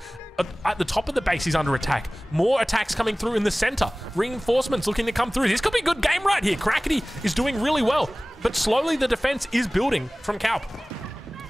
At the top of the base, he's under attack. More attacks coming through in the center. Reinforcements looking to come through. This could be a good game right here. Crackedy is doing really well. But slowly the defense is building from Kaup.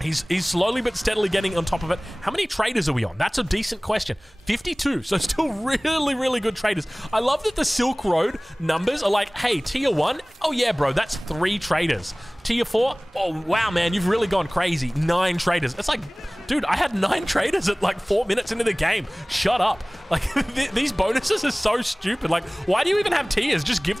He's, he's slowly but steadily getting on top of it. How many traders are we on? That's a decent question. 52, so still really, really good traders. I love that the Silk Road numbers are like, hey, tier one, oh yeah, bro, that's three traders. Tier four? Oh, wow, man, you've really gone crazy. Nine traders. It's like, dude, I had nine traders at like four minutes into the game. Shut up. Like, th these bonuses are so stupid. Like, why do you even have tiers? Just give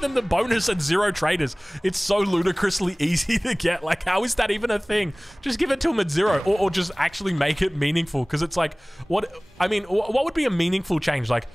them the bonus and zero traders. It's so ludicrously easy to get. Like, how is that even a thing? Just give it to at zero or, or just actually make it meaningful. Because it's like, what, I mean, what would be a meaningful change? Like,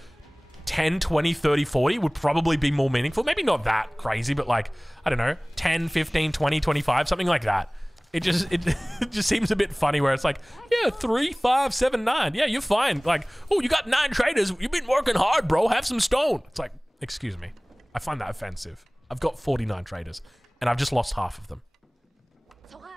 10, 20, 30, 40 would probably be more meaningful. Maybe not that crazy, but like, I don't know, 10, 15, 20, 25, something like that. It just it, it just seems a bit funny where it's like, yeah, three, five, seven, nine. Yeah, you're fine. Like, oh, you got nine traders. You've been working hard, bro. Have some stone. It's like, excuse me. I find that offensive. I've got 49 traders, and I've just lost half of them.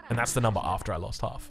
And that's the number after I lost half.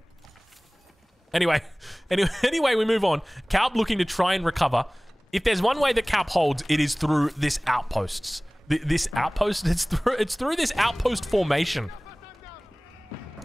Anyway, anyway, anyway, we move on. Kaup looking to try and recover. If there's one way that Kaup holds, it is through this outposts. this outpost, it's through, it's through this outpost formation.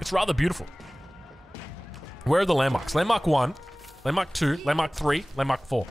It's rather beautiful. Where are the landmarks? Landmark 1, Landmark 2, Landmark 3, Landmark 4.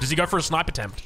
Does he go for a snipe attempt?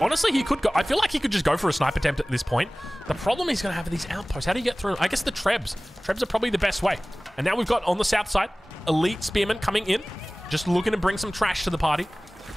Honestly, he could go. I feel like he could just go for a snipe attempt at this point. The problem he's going to have these outposts. How do you get through? I guess the Trebs. Trebs are probably the best way. And now we've got on the south side, Elite Spearman coming in. Just looking to bring some trash to the party.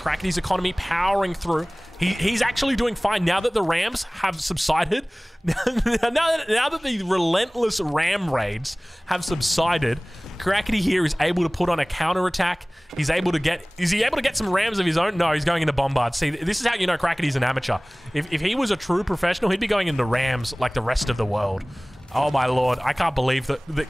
Crackedy's economy powering through. He, he's actually doing fine now that the Rams have subsided. now, that, now that the relentless Ram raids have subsided, Crackedy here is able to put on a counter attack. He's able to get... Is he able to get some Rams of his own? No, he's going into Bombard. See, this is how you know Crackedy's an amateur. If, if he was a true professional, he'd be going into Rams like the rest of the world. Oh my lord, I can't believe that, that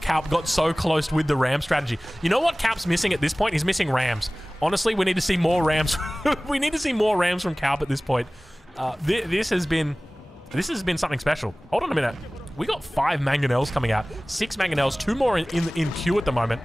Kaup got so close with the Ram strategy. You know what Kaup's missing at this point? He's missing Rams. Honestly, we need to see more Rams. we need to see more Rams from Kaup at this point. Uh, th this has been this has been something special. Hold on a minute. We got five Mangonels coming out. Six Mangonels, two more in, in, in queue at the moment.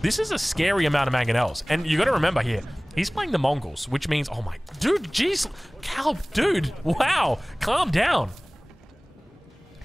This is a scary amount of Mangonels. And you got to remember here, he's playing the Mongols, which means, oh my, dude, jeez, Kaup, dude, wow, calm down.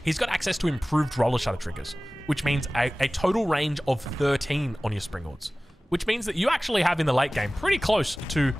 He's got access to improved roller shutter triggers, which means a, a total range of 13 on your Springalds, which means that you actually have in the late game pretty close to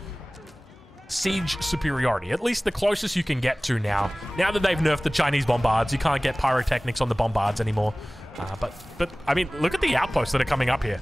siege superiority. At least the closest you can get to now. Now that they've nerfed the Chinese bombards, you can't get pyrotechnics on the bombards anymore. Uh, but, but I mean, look at the outposts that are coming up here.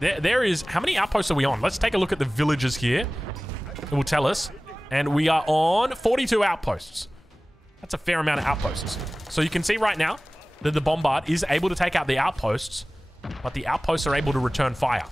There, there is... How many outposts are we on? Let's take a look at the villages here. It will tell us. And we are on 42 outposts. That's a fair amount of outposts. So you can see right now that the Bombard is able to take out the outposts, but the outposts are able to return fire.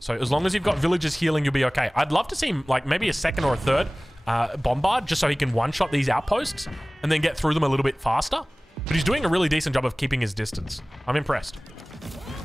So as long as you've got villagers healing, you'll be okay. I'd love to see like maybe a second or a third uh, Bombard just so he can one-shot these outposts and then get through them a little bit faster. But he's doing a really decent job of keeping his distance. I'm impressed.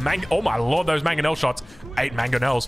Mang oh my lord, those Mangonel shots. Eight Mangonels.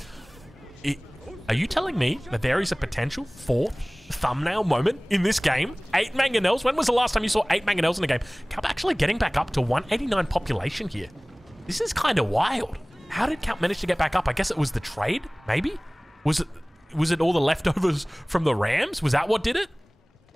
It are you telling me that there is a potential fourth thumbnail moment in this game. Eight mangonels. When was the last time you saw eight mangonels in a game? Kaup actually getting back up to 189 population here. This is kind of wild. How did Kaup manage to get back up? I guess it was the trade, maybe? Was it was it all the leftovers from the Rams? Was that what did it?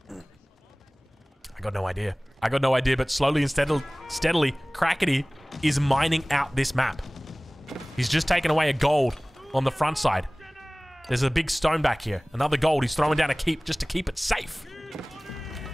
I got no idea. I got no idea, but slowly and steadily, steadily Crackedy is mining out this map. He's just taken away a gold on the front side. There's a big stone back here. Another gold. He's throwing down a keep just to keep it safe.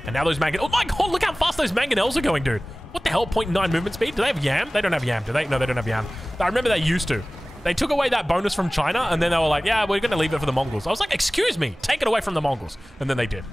And now those mangon... Oh my god, look how fast those mangonels are going, dude. What the hell? 0.9 movement speed? Do they have yam? They don't have yam, do they? No, they don't have yam. I remember they used to. They took away that bonus from China, and then they were like, yeah, we're going to leave it for the Mongols. I was like, excuse me, take it away from the Mongols. And then they did.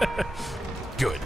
Good.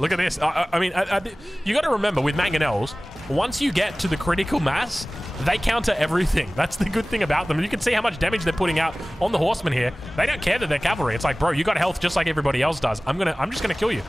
Look at this. I, I mean, I, you got to remember, with mangonels, once you get to the critical mass, they counter everything. That's the good thing about them. You can see how much damage they're putting out on the horsemen here. They don't care that they're cavalry. It's like, bro, you got health just like everybody else does. I'm gonna, I'm just gonna kill you.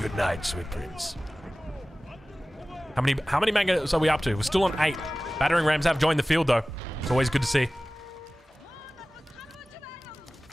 Good night, sweet prince. How many, how many mangas are we up to? We're still on eight. Battering rams have joined the field though. It's always good to see.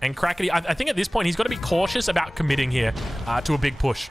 And Crackedy, I, I think at this point, he's got to be cautious about committing here uh, to a big push.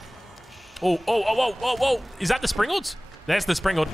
Oh, oh, oh, whoa, whoa, whoa. Is that the Springald? There's the Springald.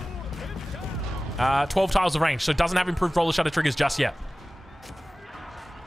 Uh, 12 tiles of range, so it doesn't have improved roller shutter triggers just yet.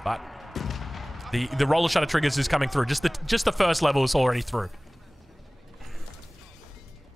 But the the roller shutter triggers is coming through. Just the just the first level is already through.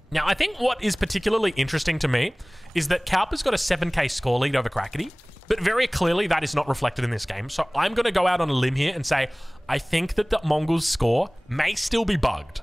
Now, I think what is particularly interesting to me is that Kaup has got a 7k score lead over Crackedy, but very clearly that is not reflected in this game. So I'm going to go out on a limb here and say I think that the Mongols score may still be bugged.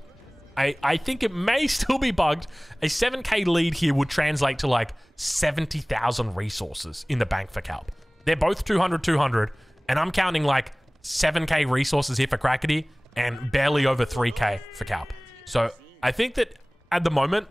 I, I think it may still be bugged. A 7k lead here would translate to like 70,000 resources in the bank for Kaup. They're both 200, 200, and I'm counting like 7k resources here for Crackedy and barely over 3k for Kaup. So I think that at the moment,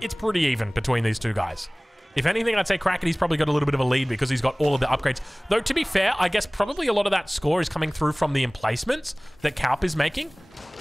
it's pretty even between these two guys. If anything, I'd say Crackedy's probably got a little bit of a lead because he's got all of the upgrades. Though, to be fair, I guess probably a lot of that score is coming through from the emplacements that Kaup is making.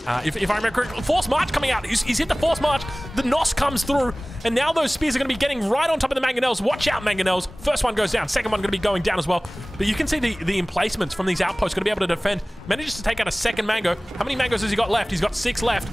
Uh, if, if, I remember correctly, Force March coming out. He's, he's, hit the Force March. The Nos comes through, and now those spears are going to be getting right on top of the Mangonels. Watch out, Mangonels. First one goes down. Second one going to be going down as well. But you can see the, the emplacements from these outposts going to be able to defend. Manages to take out a second Mango. How many Mangoes has he got left? He's got six left.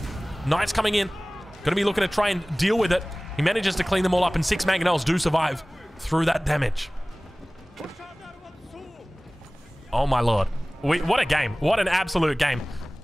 Knights coming in. Going to be looking to try and deal with it. He manages to clean them all up, and six Mangonels do survive through that damage. Oh my lord. We, what a game. What an absolute game.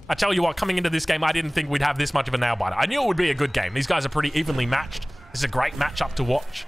I tell you what, coming into this game, I didn't think we'd have this much of a nail biter. I knew it would be a good game. These guys are pretty evenly matched. This is a great matchup to watch.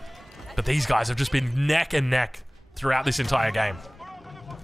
But these guys have just been neck and neck throughout this entire game.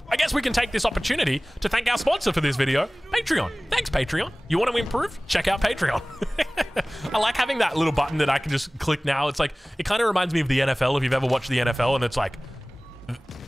I guess we can take this opportunity to thank our sponsor for this video, Patreon. Thanks, Patreon. You want to improve? Check out Patreon. I like having that little button that I can just click now. It's like, it kind of reminds me of the NFL, if you've ever watched the NFL, and it's like,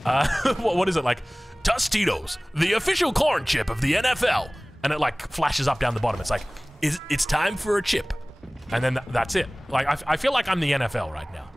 uh, what is it, like, Tostitos, the official corn chip of the NFL. And it, like, flashes up down the bottom. It's like, it's time for a chip. And then th that's it. Like, I, I feel like I'm the NFL right now.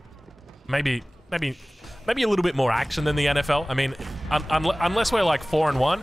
Maybe, maybe maybe a little bit more action than the NFL. I mean, un un unless we're like four and one,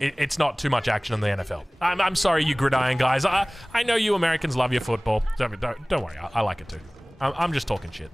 it, it's not too much action in the NFL. I'm, I'm sorry, you gridiron guys. I, I know you Americans love your football. Don't, don't, don't worry, I, I, like it too. I'm, I'm just talking shit.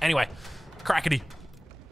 Anyway, Crackedy.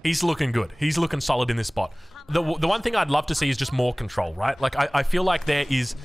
He's looking good. He's looking solid in this spot. The, the one thing I'd love to see is just more control, right? Like, I, I feel like there is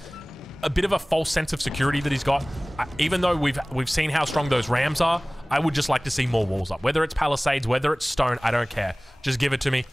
a bit of a false sense of security that he's got. Uh, even though we've we've seen how strong those rams are, I would just like to see more walls up. Whether it's palisades, whether it's stone, I don't care. Just give it to me.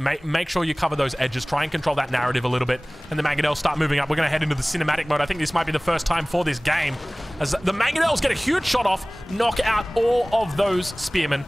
Make, make sure you cover those edges. Try and control that narrative a little bit. And the Mangonels start moving up. We're going to head into the cinematic mode. I think this might be the first time for this game. As the Mangonels get a huge shot off, knock out all of those spearmen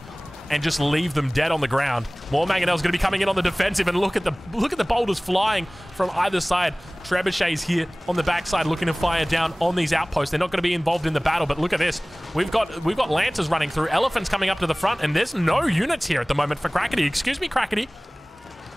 and just leave them dead on the ground. More Mangonels going to be coming in on the defensive, and look at the look at the boulders flying from either side. Trebuchets here on the backside looking to fire down on these outposts. They're not going to be involved in the battle, but look at this. We've got we've got Lancers running through, Elephants coming up to the front, and there's no units here at the moment for Crackedy. Excuse me, Crackedy.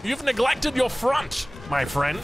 You've neglected your front, my friend.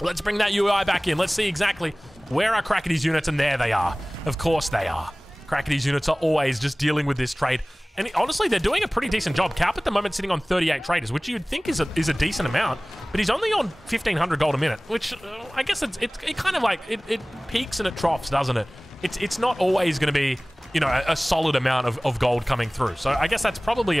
Let's bring that UI back in. Let's see exactly where are Crackedy's units, and there they are. Of course they are. Crackedy's units are always just dealing with this trade. And honestly, they're doing a pretty decent job. Kaup at the moment sitting on 38 traders, which you'd think is a, is a decent amount, but he's only on 1,500 gold a minute, which uh, I guess it's, it, it kind of like, it, it peaks and it troughs, doesn't it? It's, it's not always going to be, you know, a, a solid amount of, of gold coming through. So I guess that's probably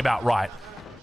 about right.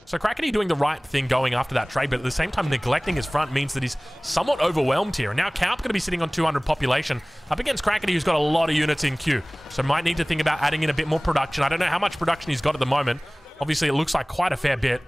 So Crackedy doing the right thing going after that trade, but at the same time neglecting his front means that he's somewhat overwhelmed here. And now Kaup going to be sitting on 200 population up against Crackedy, who's got a lot of units in queue. So might need to think about adding in a bit more production. I don't know how much production he's got at the moment. Obviously, it looks like quite a fair bit.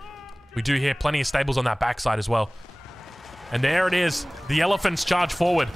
We do hear plenty of stables on that backside as well. And there it is. The elephants charge forward.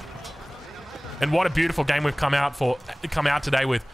And what a beautiful game we've come out for, come out today with.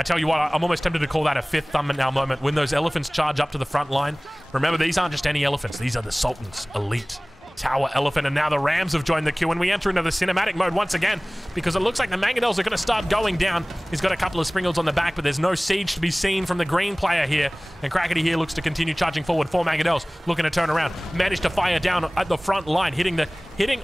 I tell you what, I'm almost tempted to call that a fifth thumbnail moment when those elephants charge up to the front line. Remember, these aren't just any elephants. These are the Sultan's elite Tower Elephant, and now the Rams have joined the queue, and we enter into the cinematic mode once again, because it looks like the Mangonels are going to start going down. He's got a couple of Springalds on the back, but there's no siege to be seen from the green player here, and Crackedy here looks to continue charging forward. Four Mangonels looking to turn around, managed to fire down at the front line, hitting the hitting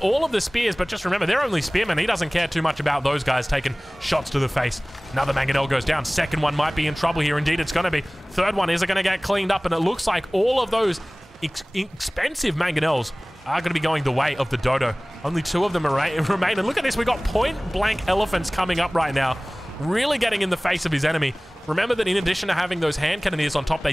all of the spears, but just remember, they're only spearmen. He doesn't care too much about those guys taking shots to the face. Another Mangonel goes down. Second one might be in trouble here. Indeed, it's going to be. Third one is going to get cleaned up, and it looks like all of those ex expensive Mangonels are going to be going the way of the Dodo. Only two of them remain. And look at this. We've got point-blank elephants coming up right now. Really getting in the face of his enemy. Remember that in addition to having those hand cannoneers on top, they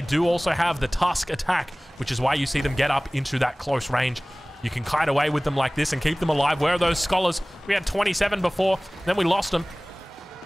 do also have the Tusk attack, which is why you see them get up into that close range. You can kite away with them like this and keep them alive. Where are those scholars? We had 27 before, then we lost them.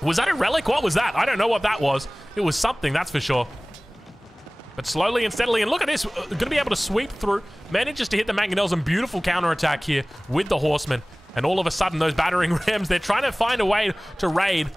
Was that a relic? What was that? I don't know what that was. It was something, that's for sure. But slowly and steadily, and look at this, uh, going to be able to sweep through, manages to hit the Mangonels and beautiful counterattack here with the Horsemen. And all of a sudden, those battering rams, they're trying to find a way to raid.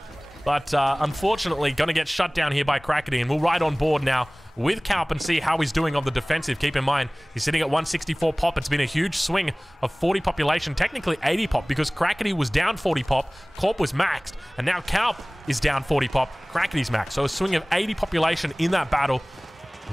But uh, unfortunately, going to get shut down here by Crackedy. And we'll ride on board now with Kaup and see how he's doing on the defensive. Keep in mind, he's sitting at 164 pop. It's been a huge swing of 40 population, technically 80 pop, because Crackedy was down 40 pop, Kaup was maxed, and now Kaup is down 40 pop, Crackedy's maxed. So a swing of 80 population in that battle.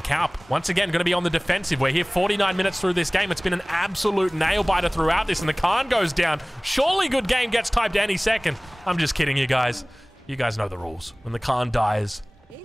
Kaup, once again, going to be on the defensive. We're here 49 minutes through this game. It's been an absolute nail-biter throughout this, and the Khan goes down. Surely good game gets typed any second. I'm just kidding you guys. You guys know the rules. When the Khan dies,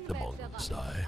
the Mongols die.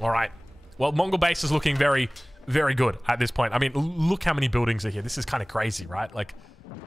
All right. Well, Mongol base is looking very, very good at this point. I mean, look how many buildings are here. This is kind of crazy, right? Like,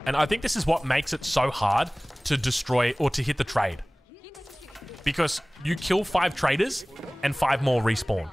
and I think this is what makes it so hard to destroy or to hit the trade. Because you kill five traders and five more respawn.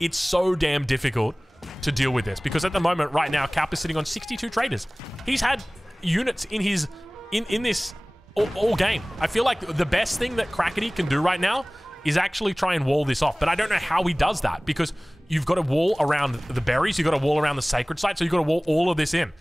It's so damn difficult to deal with this. Because at the moment, right now, Kaup is sitting on 62 traders. He's had units in his in, in this all, all, game. I feel like the best thing that Crackedy can do right now is actually try and wall this off. But I don't know how he does that because you've got a wall around the berries. You've got a wall around the sacred site. So you've got to wall all of this in.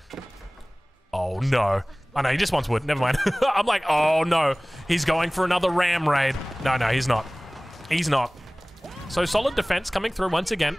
Oh, no. Oh, no, he just wants wood. Never mind. I'm like, oh, no. He's going for another ram raid. No, no, he's not. He's not. So solid defense coming through once again.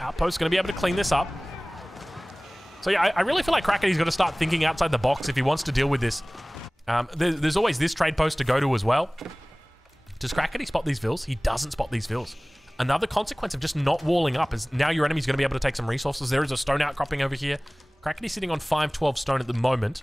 Outpost going to be able to clean this up. So yeah, I, I really feel like Crackedy's got to start thinking outside the box if he wants to deal with this. Um, there, there's always this trade post to go to as well. Does Crackedy spot these vills? He doesn't spot these vills. Another consequence of just not walling up is now your enemy's going to be able to take some resources. There is a stone outcropping over here. Crackedy sitting on 512 stone at the moment.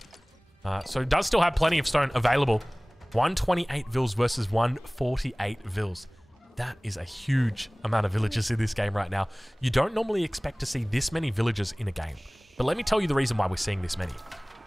Uh, so does still have plenty of stone available. 128 vills versus 148 vills. That is a huge amount of villagers in this game right now. You don't normally expect to see this many villagers in a game. But let me tell you the reason why we're seeing this many.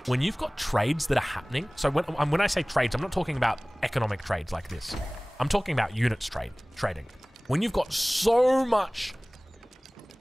When you've got trades that are happening, so when, um, when I say trades, I'm not talking about economic trades like this. I'm talking about units trade trading. When you've got so much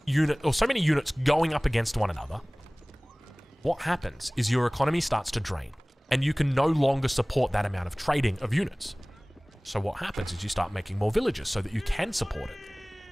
unit or so many units going up against one another, what happens is your economy starts to drain and you can no longer support that amount of trading of units. So what happens is you start making more villages so that you can support it.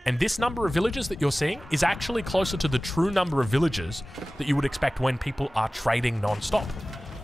And this number of villages that you're seeing is actually closer to the true number of villages that you would expect when people are trading non-stop.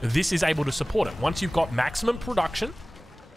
This is able to support it. Once you've got maximum production,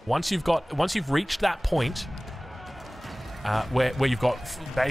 once you've got once you've reached that point uh, where, where you've got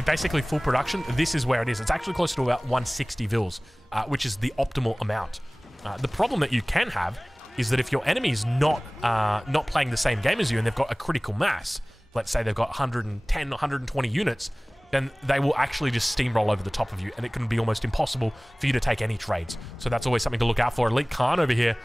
basically full production, this is where it is. It's actually closer to about 160 vills, uh, which is the optimal amount. Uh, the problem that you can have is that if your enemy's not uh, not playing the same game as you and they've got a critical mass, let's say they've got 110, 120 units, then they will actually just steamroll over the top of you, and it can be almost impossible for you to take any trades. So that's always something to look out for. Elite Khan over here,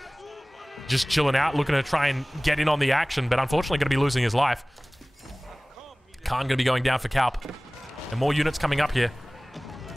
just chilling out, looking to try and get in on the action, but unfortunately going to be losing his life. Khan going to be going down for Kaup. And more units coming up here.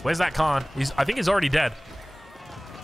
Where's that Khan? He's, I think he's already dead.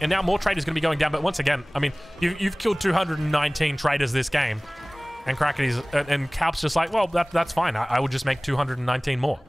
And now more traders going to be going down, but once again, I mean, you, you've killed 219 traders this game. And Crackedy's and, and Kaup's just like, well, that, that's fine. I, I will just make 219 more.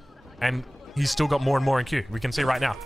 And he's still got more and more in queue. We can see right now.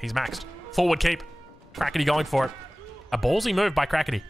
He's maxed. Forward keep. Crackedy going for it. A ballsy move by Crackedy.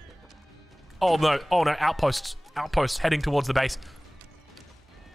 Oh, no. Oh, no. Outposts. Outposts heading towards the base.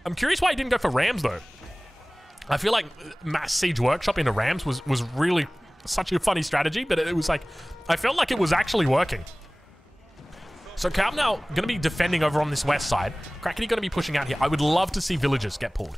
I'm curious why he didn't go for Rams, though. I feel like Mass Siege Workshop into Rams was, was really such a funny strategy, but it was like... I felt like it was actually working. So Kaup now going to be defending over on this west side. Crackedy going to be pushing out here. I would love to see villagers get pulled.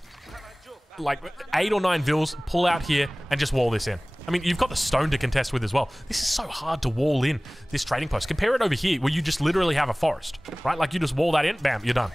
Like eight or nine vills, pull out here and just wall this in. I mean, you've got the stone to contest with as well. This is so hard to wall in this trading post. Compare it over here where you just literally have a forest, right? Like you just wall that in, bam, you're done.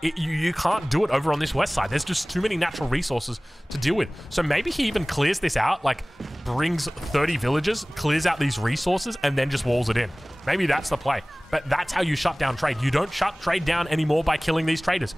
It, you, you can't do it over on this west side. There's just too many natural resources to deal with. So maybe he even clears this out, like brings 30 villagers, clears out these resources, and then just walls it in. Maybe that's the play. But that's how you shut down trade. You don't shut trade down anymore by killing these traders.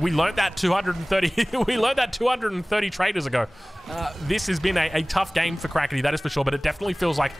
We learned that 230. we learned that 230 traders ago. Uh, this has been a, a, tough game for Crackedy, that is for sure. But it definitely feels like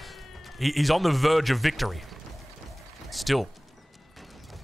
he, he's on the verge of victory. Still,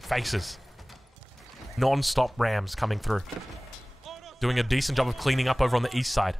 faces non-stop rams coming through. Doing a decent job of cleaning up over on the east side.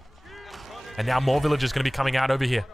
And now more villagers going to be coming out over here.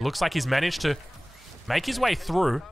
Looks like he's managed to make his way through.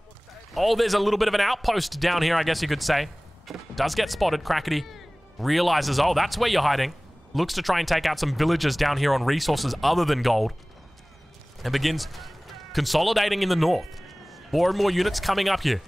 Oh, there's a little bit of an outpost down here, I guess you could say. Does get spotted, Crackedy. Realizes, oh, that's where you're hiding. Looks to try and take out some villagers down here on resources other than gold. And begins consolidating in the north. More and more units coming up here.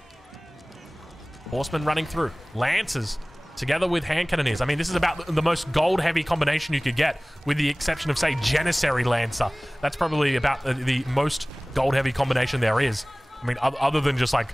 Horsemen running through. Lancers together with hand cannoneers. I mean, this is about the most gold-heavy combination you could get, with the exception of, say, Janissary Lancer. That's probably about the, the most gold-heavy combination there is. I mean, other than just, like...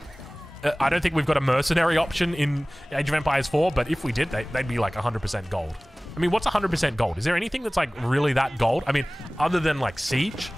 Uh, I don't think we've got a mercenary option in Age of Empires 4, but if we did, they, they'd be, like, 100% gold. I mean, what's 100% gold? Is there anything that's, like, really that gold? I mean, other than, like, Siege?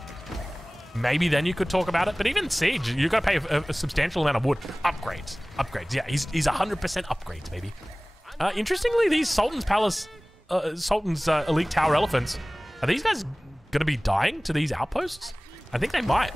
Maybe then you could talk about it. But even Siege, you've got to pay a, a substantial amount of wood. Upgrades. Upgrades. Yeah, he's, he's 100% upgrades, maybe. Uh, interestingly, these Sultan's Palace, uh, Sultan's uh, Elite Tower Elephants, are these guys going to be dying to these outposts? I think they might.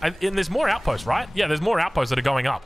I, and there's more outposts, right? Yeah, there's more outposts that are going up.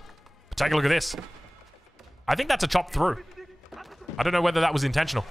But take a look at this. I think that's a chop through. I don't know whether that was intentional.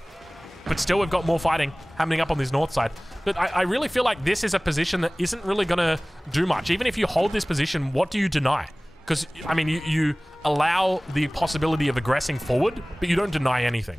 But still, we've got more fighting happening up on this north side. But I, I really feel like this is a position that isn't really going to do much. Even if you hold this position, what do you deny? Because, I mean, you, you allow the possibility of aggressing forward, but you don't deny anything.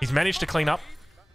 He's managed to clean up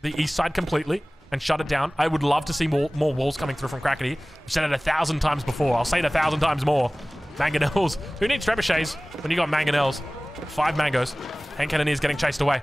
the east side completely and shut it down. I would love to see more, more walls coming through from Crackedy. I've said it a thousand times before. I'll say it a thousand times more. Mangonels. Who needs trebuchets when you got mangonels? Five mangoes. Hand Cannoneers getting chased away.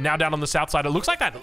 And now down on the south side, it looks like that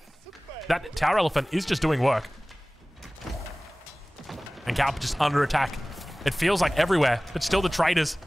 that tower elephant is just doing work. And Kaup just under attack. It feels like everywhere, but still the traders.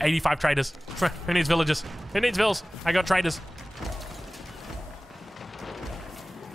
85 traders. Who needs villages? Who needs vills? I got traders.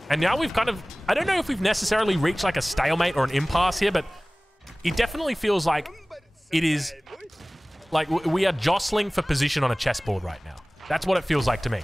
And now we've kind of... I don't know if we've necessarily reached like a stalemate or an impasse here, but it definitely feels like it is... Like, we are jostling for position on a chessboard right now. That's what it feels like to me.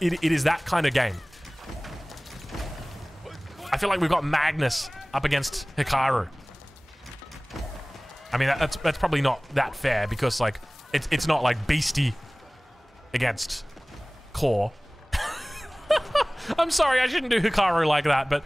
It, it, is that kind of game. I feel like we've got Magnus up against Hikaru. I mean, that, that's that's probably not that fair because like it's it's not like Beastie against Core. I'm sorry, I shouldn't do Hikaru like that, but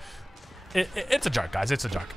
it, it, it's a joke, guys. It's a joke.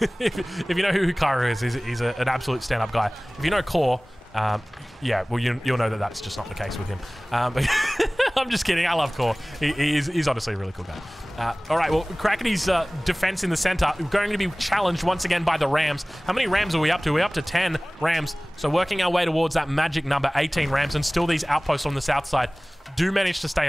if, if, you know who Hikaru is, he's, he's a, an absolute stand-up guy. If you know Core, um, yeah, well, you, will know that that's just not the case with him. Um, but I'm just kidding. I love Core. He, he's, he's honestly a really cool guy. Uh, all right, well, Crackedy's uh, defense in the center going to be challenged once again by the Rams. How many Rams are we up to? We're up to 10 Rams. So working our way towards that magic number, 18 Rams, and still these outposts on the south side do manage to stay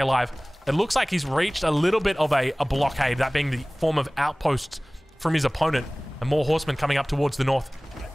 alive. It looks like he's reached a little bit of a, a blockade, that being the form of outposts from his opponent, and more horsemen coming up towards the north.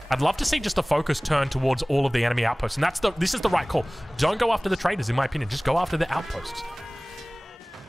I'd love to see just a focus turn towards all of the enemy outposts. And that's the this is the right call. Don't go after the traders, in my opinion. Just go after the outposts.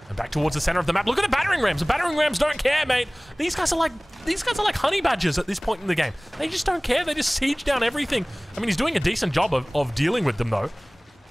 And back towards the center of the map. Look at the battering rams. The battering rams don't care, mate. These guys are like these guys are like honey badgers at this point in the game. They just don't care. They just siege down everything. I mean, he's doing a decent job of, of dealing with them, though.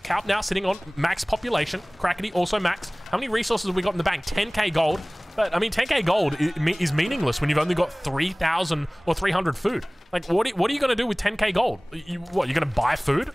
Kaup now sitting on max population. Crackedy also max. How many resources have we got in the bank? 10k gold. But, I mean, 10k gold is meaningless when you've only got 3,000 or 300 food. Like, what, what are you going to do with 10k gold? You, what, you're going to buy food?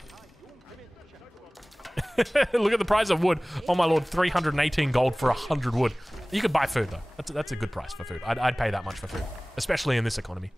Look at the price of wood. Oh, my lord, 318 gold for 100 wood. You could buy food, though. That's, that's a good price for food. I'd, I'd pay that much for food, especially in this economy.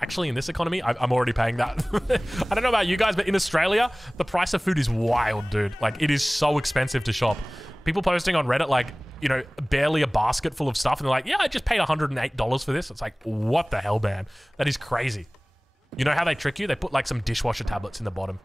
Actually, in this economy, I'm already paying that. I don't know about you guys, but in Australia, the price of food is wild, dude. Like, it is so expensive to shop. People posting on Reddit, like, you know, barely a basket full of stuff, and they're like, yeah, I just paid $108 for this. It's like, what the hell, man? That is crazy. You know how they trick you? They put, like, some dishwasher tablets in the bottom.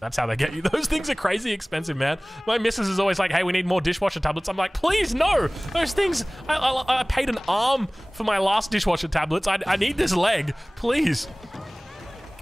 That's how they get you. Those things are crazy expensive, man. My missus is always like, hey, we need more dishwasher tablets. I'm like, please, no. Those things, I, I, I paid an arm for my last dishwasher tablets. I, I need this leg, please.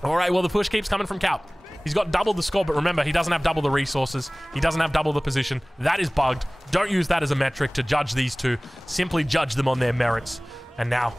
All right, well, the push keeps coming from Kaup. He's got double the score, but remember, he doesn't have double the resources. He doesn't have double the position. That is bugged. Don't use that as a metric to judge these two. Simply judge them on their merits. And now,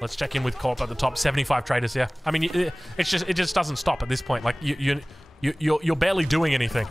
let's check in with Kaup at the top. 75 traders, yeah. I mean, it's just it just doesn't stop at this point. Like, you, you, you, you're, you're barely doing anything.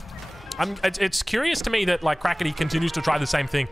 I'm, it's curious to me that, like, Crackedy continues to try the same thing.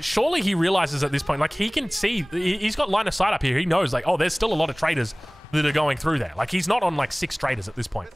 Surely he realizes at this point, like, he can see, he's got line of sight up here. He knows, like, oh, there's still a lot of traders that are going through there. Like, he's not on, like, six traders at this point.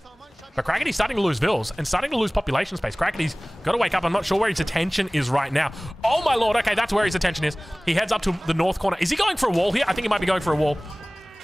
But Crackedy's starting to lose vills and starting to lose population space. Crackedy's got to wake up. I'm not sure where his attention is right now. Oh, my lord. Okay, that's where his attention is. He heads up to the north corner. Is he going for a wall here? I think he might be going for a wall.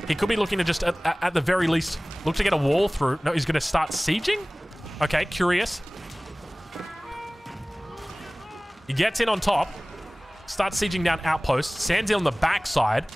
He could be looking to just, at, at the very least, look to get a wall through. No, he's going to start sieging? Okay, curious. He gets in on top. Starts sieging down outposts. Sands in on the backside.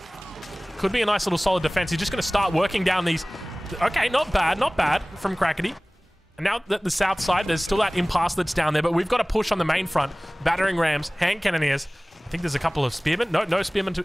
Could be a nice little solid defense. He's just going to start working down these Okay, not bad, not bad from Crackedy. And now the, the south side, there's still that impasse that's down there, but we've got to push on the main front. Battering rams, hand cannoneers. I think there's a couple of spearmen. No, no spearmen. To,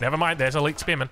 never mind, there's elite spearmen.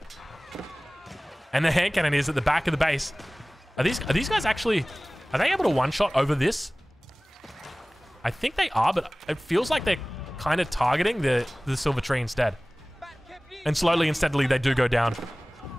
And the hand cannoneers at the back of the base. Are these are these guys actually... Are they able to one-shot over this? I think they are, but it feels like they're kind of targeting the, the silver tree instead. And slowly and steadily, they do go down.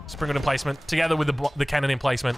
Springald emplacement, together with the, the cannon emplacement,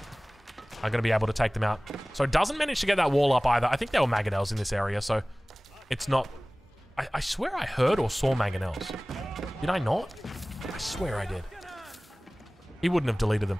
are going to be able to take them out. So doesn't manage to get that wall up either. I think there were Mangonels in this area, so it's not... I, I swear I heard or saw Mangonels. Did I not? I swear I did. He wouldn't have deleted them.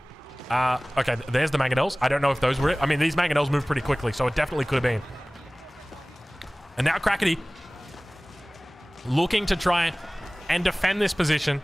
Uh, okay, there's the Mangonels. I don't know if those were it. I mean, these Mangonels move pretty quickly, so it definitely could have been. And now Crackedy looking to try and defend this position.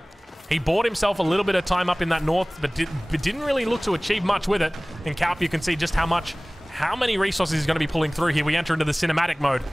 He bought himself a little bit of time up in that north, but, did, but didn't really look to achieve much with it. In Kaup, you can see just how much, how many resources he's going to be pulling through here. We enter into the cinematic mode.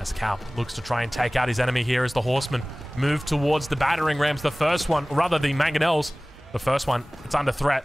As Kaup looks to try and take out his enemy here as the horsemen move towards the battering rams. The first one, rather the mangonels, the first one, it's under threat.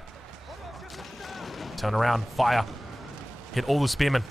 Turn around, fire. Hit all the spearmen.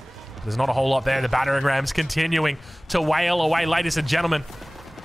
There's not a whole lot there. The battering rams continuing to wail away, ladies and gentlemen.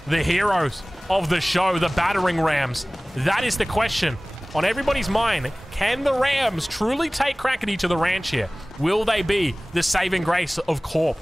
The heroes of the show, the battering rams. That is the question on everybody's mind. Can the Rams truly take Crackedy to the ranch here? Will they be the saving grace of Kaup?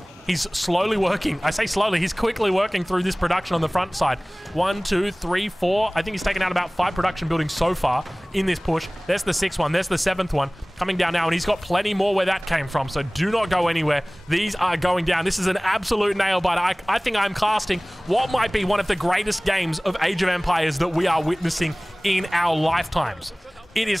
He's slowly working. I say slowly. He's quickly working through this production on the front side. One, two, three, four. I think he's taken out about five production buildings so far in this push. There's the sixth one. There's the seventh one coming down now, and he's got plenty more where that came from. So do not go anywhere. These are going down. This is an absolute nail biter. I, I think I'm casting what might be one of the greatest games of Age of Empires that we are witnessing in our lifetimes. It is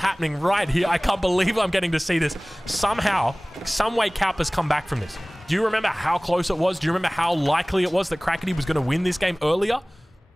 happening right here. I can't believe I'm getting to see this. Somehow, some way Kaup has come back from this. Do you remember how close it was? Do you remember how likely it was that Crackedy was going to win this game earlier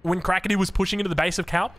when Crackedy was pushing into the base of Kaup?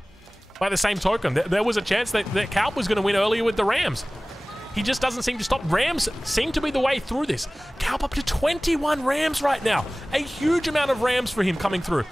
By the same token, th there was a chance that, that Kaup was going to win earlier with the Rams. He just doesn't seem to stop. Rams seem to be the way through this. Kaup up to 21 Rams right now. A huge amount of Rams for him coming through.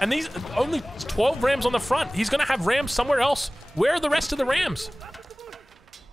And these only 12 Rams on the front. He's going to have Rams somewhere else. Where are the rest of the Rams?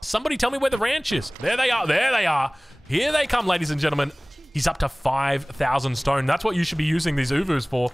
Somebody tell me where the ranch is. There they are. There they are. Here they come, ladies and gentlemen. He's up to 5,000 stone. That's what you should be using these Ovoos for.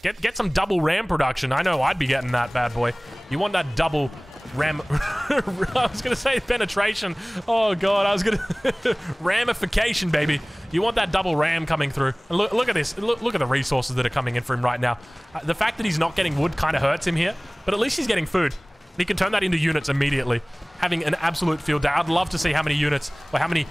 Get get some double ram production. I know I'd be getting that bad boy. You want that double ram... I was going to say penetration. Oh, God. I was going to... Ramification, baby. You want that double ram coming through. And look, look at this. Look, look at the resources that are coming in for him right now. Uh, the fact that he's not getting wood kind of hurts him here. But at least he's getting food. He can turn that into units immediately. Having an absolute field day. I'd love to see how many units or how many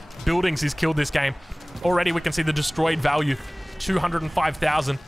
buildings he's killed this game. Already we can see the destroyed value. 205,000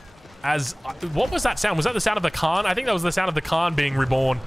as... What was that sound? Was that the sound of the Khan? I think that was the sound of the Khan being reborn.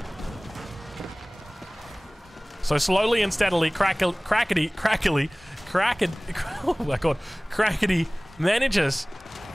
So slowly and steadily, crackle, crackety, crackly, crackety, oh my god, crackedy manages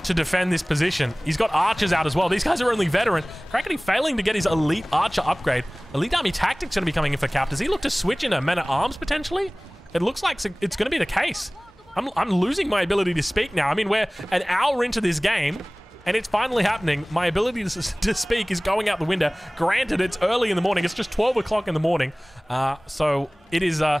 to defend this position. He's got archers out as well. These guys are only veteran. Crackedy failing to get his elite archer upgrade. Elite army tactics going to be coming in for Kaup. Does he look to switch into men at arms potentially? It looks like it's going to be the case. I'm, I'm losing my ability to speak now. I mean, we're an hour into this game, and it's finally happening. My ability to, to, speak is going out the window. Granted, it's early in the morning. It's just 12 o'clock in the morning. Uh, so it is, uh,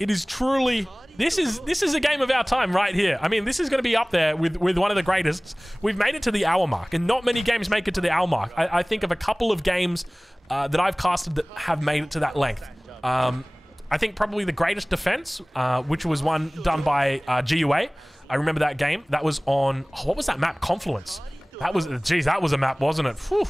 it is truly... This is this is a game of our time right here. I mean, this is going to be up there with, with one of the greatest. We've made it to the hour mark, and not many games make it to the hour mark. I, I think of a couple of games uh, that I've casted that have made it to that length. Um, I think probably the greatest defense, uh, which was one done by uh, GUA. I remember that game. That was on, oh, what was that map? Confluence. That was, geez, that was a map, wasn't it? Whew.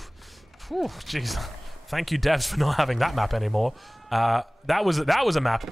Whew, jeez. Thank you, devs, for not having that map anymore. Uh, that was that was a map.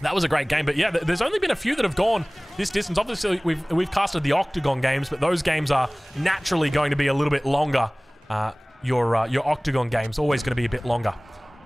That was a great game, but yeah, there's only been a few that have gone this distance. Obviously, we've we've casted the Octagon games, but those games are naturally going to be a little bit longer. Uh, your uh, your Octagon games always going to be a bit longer,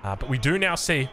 uh, but we do now see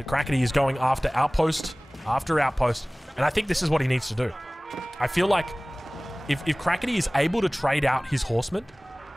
that Crackedy is going after outpost after outpost. And I think this is what he needs to do. I feel like if, if Crackedy is able to trade out his horsemen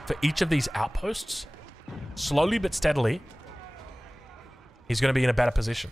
for each of these outposts, slowly but steadily, he's going to be in a better position.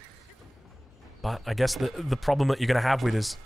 But I guess the, the problem that you're going to have with is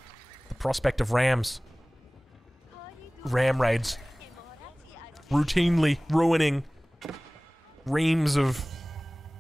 the prospect of rams. Ram raids. Routinely ruining reams of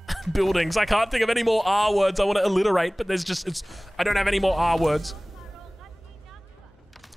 buildings. I can't think of any more R words I want to alliterate, but there's just, it's, I don't have any more R words.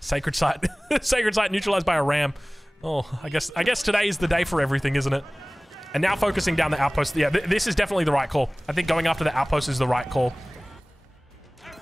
Sacred site. Sacred site neutralized by a ram. Oh, I guess, I guess today is the day for everything, isn't it? And now focusing down the outpost. Yeah, th this is definitely the right call. I think going after the outpost is the right call.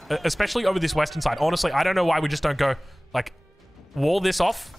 Especially over this western side. Honestly, I don't know why we just don't go, like, wall this off.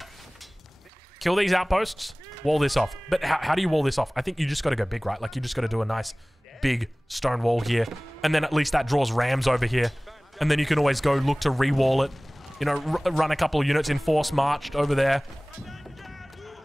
Kill these outposts. Wall this off. But how, how do you wall this off? I think you just got to go big, right? Like, you just got to do a nice big stone wall here. And then at least that draws rams over here. And then you can always go look to re-wall it. You know, run a couple of units in force marched over there.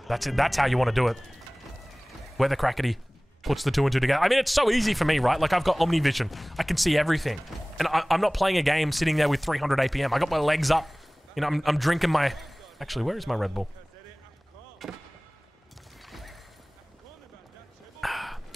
That's it. That's how you want to do it. Where the crackedy puts the two and two together. I mean, it's so easy for me, right? Like, I've got Omnivision. I can see everything. And I, am not playing a game sitting there with 300 APM. I got my legs up. You know, I'm, I'm drinking my... Actually, where is my Red Bull?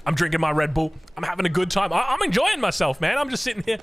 I'm drinking my Red Bull. I'm having a good time. I am enjoying myself, man. I'm just sitting here.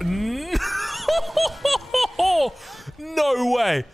no way.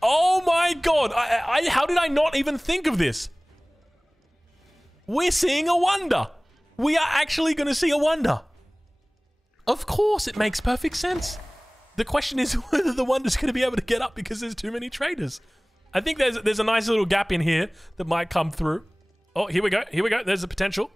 Oh my god. I, I, how did I not even think of this? We're seeing a wonder. We are actually going to see a wonder. Of course, it makes perfect sense. The question is whether the wonder's going to be able to get up because there's too many traders. I think there's there's a nice little gap in here that might come through. Oh, here we go. Here we go. There's the potential.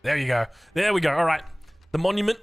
There you go. There we go. All right. The monument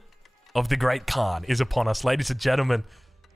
of the Great Khan is upon us, ladies and gentlemen.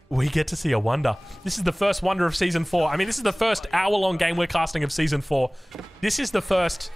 We get to see a wonder. This is the first wonder of season four. I mean, this is the first hour-long game we're casting of season four. This is the first.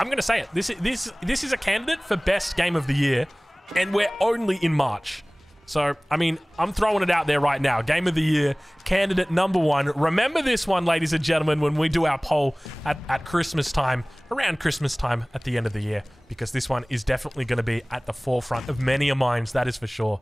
I'm going to say it. This is this this is a candidate for best game of the year, and we're only in March. So, I mean, I'm throwing it out there right now. Game of the year, candidate number one. Remember this one, ladies and gentlemen, when we do our poll at, at Christmas time, around Christmas time at the end of the year, because this one is definitely going to be at the forefront of many a minds, that is for sure.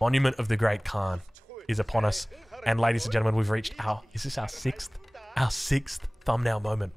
Monument of the Great Khan is upon us. And ladies and gentlemen, we've reached our, is this our sixth? Our sixth thumbnail moment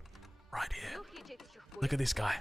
right here. Look at this guy.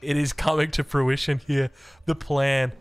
It is coming to fruition here. The plan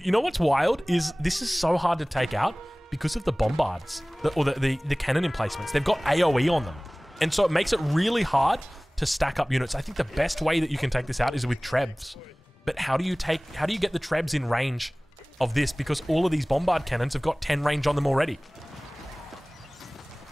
you know what's wild is this is so hard to take out because of the bombards the, or the, the, the cannon emplacements. They've got AoE on them. And so it makes it really hard to stack up units. I think the best way that you can take this out is with trebs. But how do you take, how do you get the trebs in range of this? Because all of these bombard cannons have got 10 range on them already.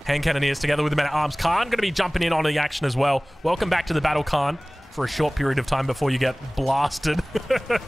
Hand cannoneers together with the men at arms. Khan going to be jumping in on the action as well. Welcome back to the battle, Khan for a short period of time before you get blasted.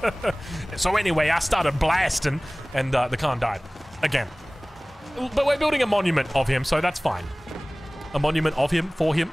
so anyway, I started blasting, and uh, the Khan died. Again. But we're building a monument of him, so that's fine. A monument of him, for him.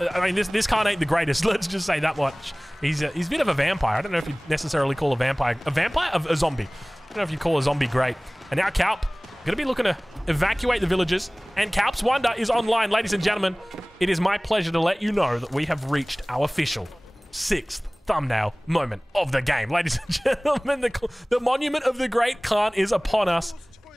I mean, this this Khan ain't the greatest. Let's just say that much. He's a, he's a bit of a vampire. I don't know if you necessarily call a vampire... A vampire? A, a zombie. I don't know if you call a zombie great. And now Kaup Going to be looking to evacuate the villages. And Kaup's Wonder is online, ladies and gentlemen. It is my pleasure to let you know that we have reached our official sixth thumbnail moment of the game. Ladies and gentlemen, the, the monument of the Great Khan is upon us.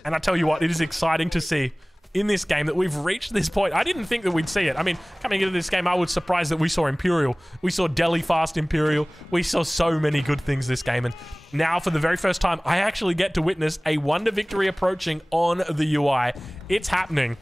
And I tell you what, it is exciting to see in this game that we've reached this point. I didn't think that we'd see it. I mean, coming into this game, I was surprised that we saw Imperial. We saw Delhi Fast Imperial. We saw so many good things this game. And now, for the very first time, I actually get to witness a Wonder Victory approaching on the UI. It's happening.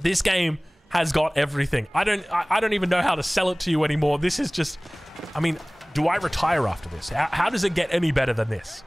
This game has got everything. I don't I, I, don't even know how to sell it to you anymore. This is just, I mean, do I retire after this? How, how does it get any better than this?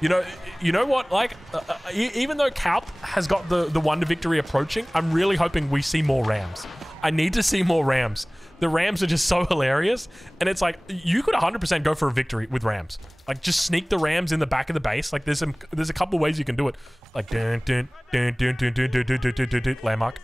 You know, you know what? Like, uh, uh, even though Kaup has got the the wonder victory approaching, I'm really hoping we see more Rams. I need to see more Rams. The Rams are just so hilarious. And it's like, you could 100% go for a victory with Rams. Like, just sneak the Rams in the back of the base. Like, there's some, there's a couple ways you can do it. Like, dun, dun, dun, dun, dun, dun, dun, dun, dun, dun, dun, landmark.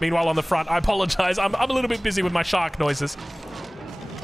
Meanwhile, on the front, I apologize. I'm, I'm a little bit busy with my shark noises.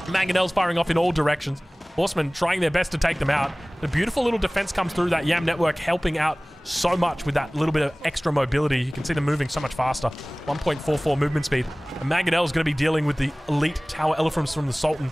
Mangonels firing off in all directions. Horsemen trying their best to take them out. The beautiful little defense comes through that YAM network, helping out so much with that little bit of extra mobility. You can see them moving so much faster. 1.44 movement speed. And Mangonel is going to be dealing with the elite tower elephants from the Sultan.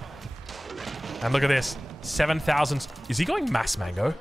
And look at this. 7,000. Is he going mass mango?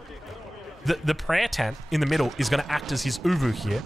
The, the prayer tent in the middle is going to act as his Ovoo here.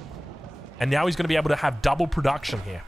And now he's going to be able to have double production here.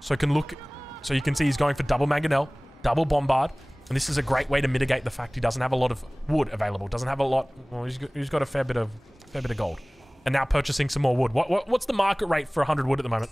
So can look... So you can see he's going for double Mangonel, double Bombard, and this is a great way to mitigate the fact he doesn't have a lot of wood available. Doesn't have a lot. Well, he's got, he's got a fair bit of fair bit of gold. And now purchasing some more wood. What, what what's the market rate for 100 wood at the moment?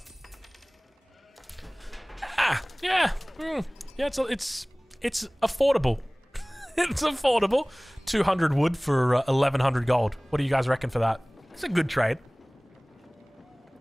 Ah, yeah. mm, yeah, it's it's it's affordable. it's affordable. 200 wood for uh, 1100 gold. What do you guys reckon for that? It's a good trade.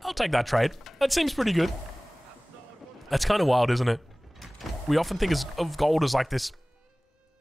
I'll take that trade. That seems pretty good. That's kind of wild, isn't it? We often think of gold as like this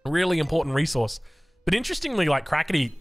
really important resource. But interestingly, like Crackedy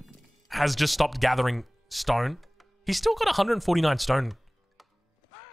has just stopped gathering stone. He's still got 149 stone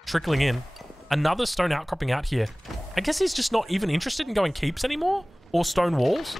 trickling in. Another stone outcropping out here. I guess he's just not even interested in going keeps anymore? Or stone walls?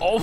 Oh,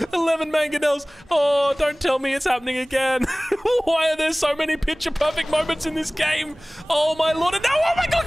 11 mangonels. Oh, don't tell me it's happening again. Why are there so many picture perfect moments in this game? Oh my lord. And now, oh my god,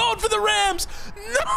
gone for the Rams. No!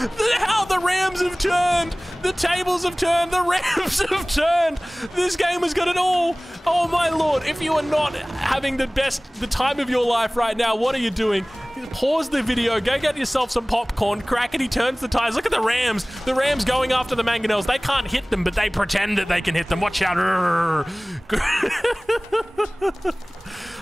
How the Rams have turned. The tables have turned. The Rams have turned. This game has got it all. Oh my lord. If you are not having the best, the time of your life right now, what are you doing? Pause the video. Go get yourself some popcorn. Crackedy turns the tires. Look at the Rams. The Rams going after the Mangonels. They can't hit them, but they pretend that they can hit them. Watch out.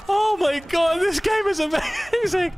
oh my god, this game is amazing.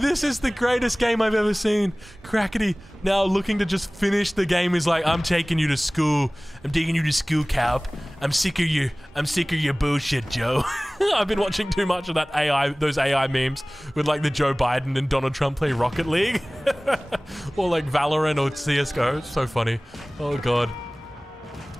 This is the greatest game I've ever seen. Crackedy now looking to just finish the game is like, I'm taking you to school. I'm taking you to school, Kaup. I'm sick of you. I'm sick of your bullshit, Joe. I've been watching too much of that AI, those AI memes with like the Joe Biden and Donald Trump play Rocket League. or like Valorant or CSGO. It's so funny. Oh, God.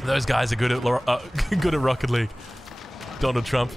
Those guys are good at, uh, good at Rocket League. Donald Trump.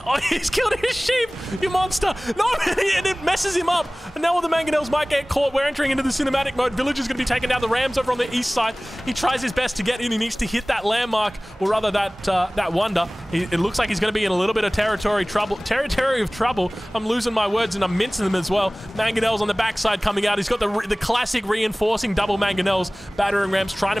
Oh, he's killed his sheep! You monster! No! and it messes him up! And now all the Mangonels might get caught. We're entering into the cinematic mode. Village is going to be taking down the Rams over on the east side. He tries his best to get in. He needs to hit that landmark, or rather that uh, that wonder. He, it looks like he's going to be in a little bit of territory trouble. Territory of trouble. I'm losing my words and I'm mincing them as well. Mangonels on the backside coming out. He's got the, the classic reinforcing double Mangonels. Battering Rams trying to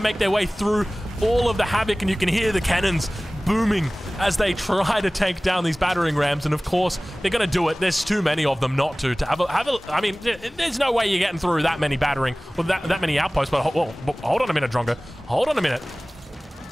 make their way through all of the havoc, and you can hear the cannons booming as they try to take down these battering rams. And of course, they're going to do it. There's too many of them not to. To have a, have a, I mean, there's no way you're getting through that many battering or that, that many outposts. But hold, hold on a minute, Drongo. Hold on a minute.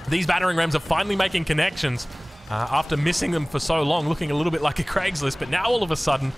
These battering rams are finally making connections uh, after missing them for so long, looking a little bit like a Craigslist. But now all of a sudden,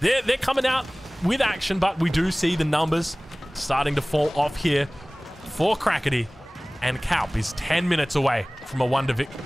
they're, they're coming out with action. But we do see the numbers starting to fall off here for Crackedy. And Kaup is 10 minutes away from a wonder victory.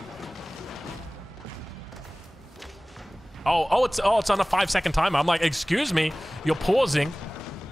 Oh, oh, it's oh, it's on a five second timer. I'm like, excuse me, you're pausing.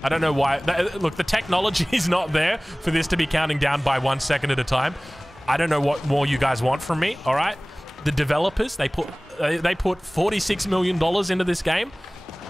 I don't know why. Look, the technology is not there for this to be counting down by one second at a time. I don't know what more you guys want from me. All right, the developers they put uh, they put 46 million dollars into this game.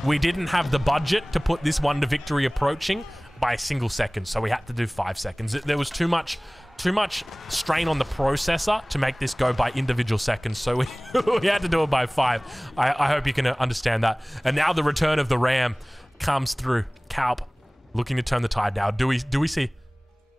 We didn't have the budget to put this one to victory approaching by a single second, so we had to do five seconds. There was too much too much strain on the processor to make this go by individual seconds. So we, we had to do it by five. I, I hope you can understand that. And now the return of the Ram comes through. Kaup looking to turn the tide now. Do we do we see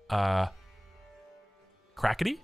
uh Crackedy?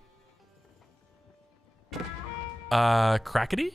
Uh Crackedy?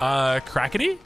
Uh Crackedy?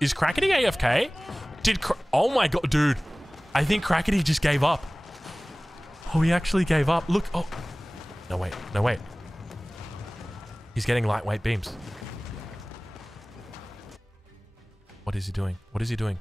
Is Crackedy AFK? Did Oh my god, dude. I think Crackedy just gave up. Oh, he actually gave up. Look. Oh. No, wait. No, wait. He's getting lightweight beams. What is he doing? What is he doing?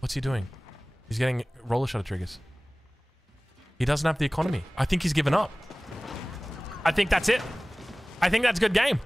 What's he doing? He's getting roller shutter triggers. He doesn't have the economy. I think he's given up. I think that's it. I think that's a good game.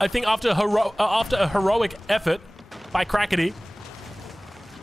I think after, hero uh, after a heroic effort by Crackedy,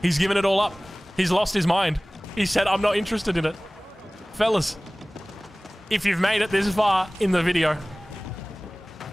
he's given it all up. He's lost his mind. He said, I'm not interested in it. Fellas, if you've made it this far in the video,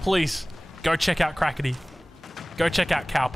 please go check out Crackedy. Go check out Kaup.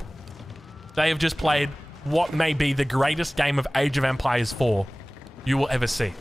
They have just played what may be the greatest game of Age of Empires 4 you will ever see.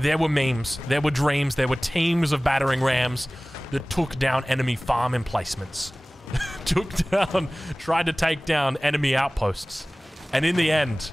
There were memes, there were dreams, there were teams of battering rams that took down enemy farm emplacements. took down, tried to take down enemy outposts. And in the end,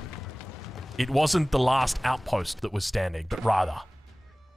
it wasn't the last outpost that was standing, but rather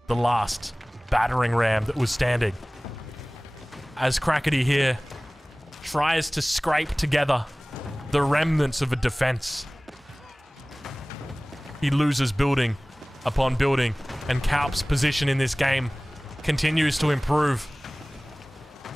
the last battering ram that was standing. As Crackedy here tries to scrape together the remnants of a defense. He loses building upon building, and Kaup's position in this game continues to improve.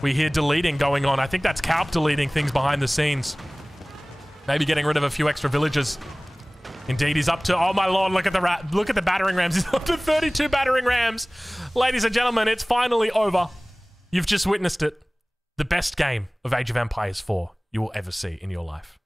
We hear deleting going on. I think that's Kaup deleting things behind the scenes. Maybe getting rid of a few extra villagers. Indeed, he's up to, oh my lord, look at the rat, look at the battering rams. He's up to 32 battering rams. Ladies and gentlemen, it's finally over. You've just witnessed it. The best game of Age of Empires 4 you will ever see in your life.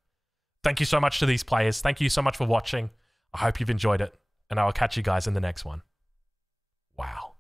Thank you so much to these players. Thank you so much for watching. I hope you've enjoyed it, and I will catch you guys in the next one. Wow.